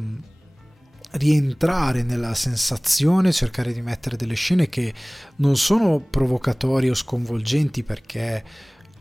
rientrare nella sensazione, cercare di mettere delle scene che non sono provocatorie o sconvolgenti perché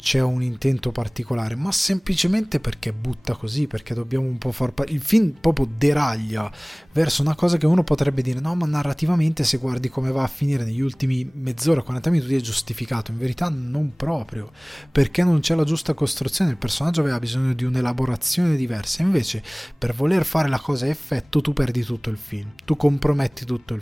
c'è un intento particolare, ma semplicemente perché butta così, perché dobbiamo un po' far... Pa- il film proprio deraglia verso una cosa che uno potrebbe dire, no, ma narrativamente se guardi come va a finire negli ultimi mezz'ora, 40 minuti è giustificato, in verità non proprio, perché non c'è la giusta costruzione, il personaggio aveva bisogno di un'elaborazione diversa, invece per voler fare la cosa a effetto tu perdi tutto il film, tu comprometti tutto il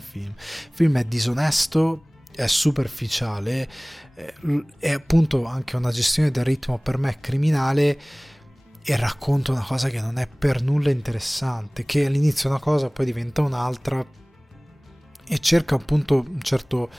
film. Il film è disonesto, è superficiale, eh, è appunto anche una gestione del ritmo per me criminale e racconta una cosa che non è per nulla interessante, che all'inizio è una cosa, poi diventa un'altra e cerca appunto un certo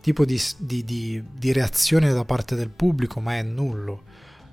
tipo di, di, di, di reazione da parte del pubblico, ma è nullo.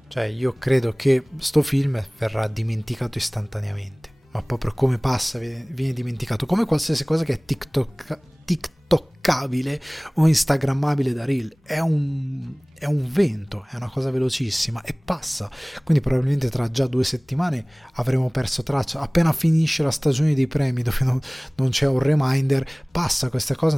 Cioè io credo che sto film verrà dimenticato istantaneamente, ma proprio come passa viene, viene dimenticato, come qualsiasi cosa che è TikTok, TikTok toccabile o instagrammabile da reel. È un, è un vento, è una cosa velocissima e passa. Quindi probabilmente tra già due settimane avremo perso traccia. Appena finisce la stagione dei premi dove non, non c'è un reminder, passa questa cosa,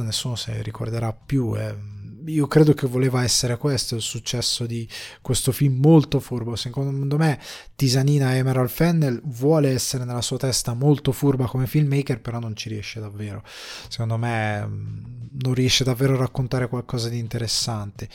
nessuno se ne ricorderà più. Eh io credo che voleva essere questo il successo di questo film molto furbo. Secondo me, Tisanina Emerald Fennel vuole essere nella sua testa molto furba come filmmaker, però non ci riesce davvero. Secondo me, mm, non riesce davvero a raccontare qualcosa di interessante.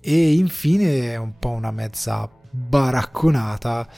E infine, è un po' una mezza baracconata.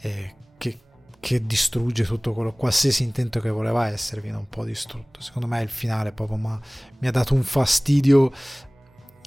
Eh, che, che distrugge tutto quello, qualsiasi intento che voleva essere viene un po' distrutto. Secondo me il finale proprio ma, mi ha dato un fastidio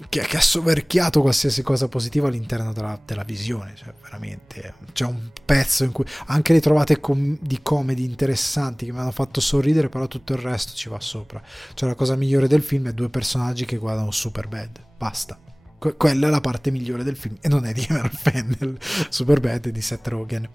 che, che, ha soverchiato qualsiasi cosa positiva all'interno della, della visione. Cioè, veramente c'è un pezzo in cui anche le trovate com- di comedy interessanti che mi hanno fatto sorridere, però tutto il resto ci va sopra. Cioè, la cosa migliore del film è due personaggi che guardano super bad. Basta. Que- quella è la parte migliore del film, e non è di Emerald Fennel. Super bad è di Seth Rogen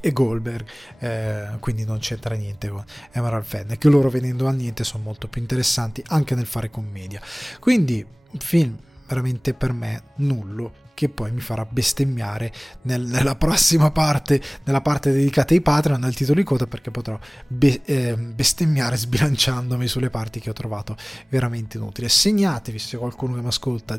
e Goldberg, eh, quindi non c'entra niente con Emerald Fennel, che loro venendo a niente sono molto più interessanti anche nel fare commedia. Quindi film veramente per me nullo che poi mi farà bestemmiare nel, nella prossima parte, nella parte dedicata ai Patreon, nel titolo di coda, perché potrò be, eh, bestemmiare sbilanciandomi sulle parti che ho trovato veramente inutili. Segnatevi, se qualcuno che mi ascolta,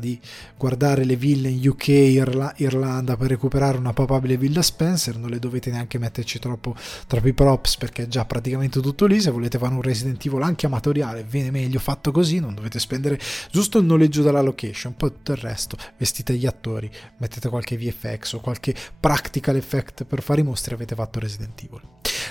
di guardare le ville in UK, Irla, Irlanda per recuperare una papabile villa Spencer, non le dovete neanche metterci troppo, troppi props perché è già praticamente tutto lì, se volete fare un Resident Evil anche amatoriale, viene meglio fatto così, non dovete spendere giusto il noleggio della location, poi tutto il resto, vestite gli attori, mettete qualche VFX o qualche practical effect per fare i mostri avete fatto Resident Evil.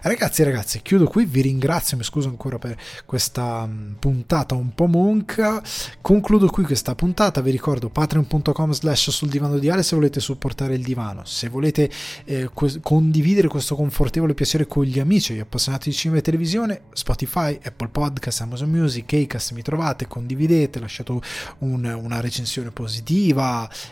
Ragazzi ragazze, chiudo qui, vi ringrazio, mi scuso ancora per questa mm, puntata un po' monca, concludo qui questa puntata, vi ricordo patreon.com slash sul divano di Ale se volete supportare il divano, se volete eh, co- condividere questo confortevole piacere con gli amici, gli appassionati di cinema e televisione, Spotify, Apple Podcast, Amazon Music, Acast, mi trovate, condividete, lasciate un, una recensione positiva,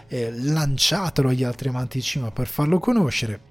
eh, lanciatelo agli altri amanti di cinema per farlo conoscere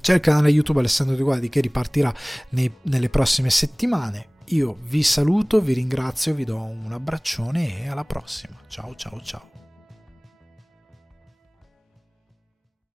c'è il canale YouTube Alessandro Di Guardi che ripartirà nei, nelle prossime settimane. Io vi saluto, vi ringrazio, vi do un abbraccione e alla prossima. Ciao ciao ciao.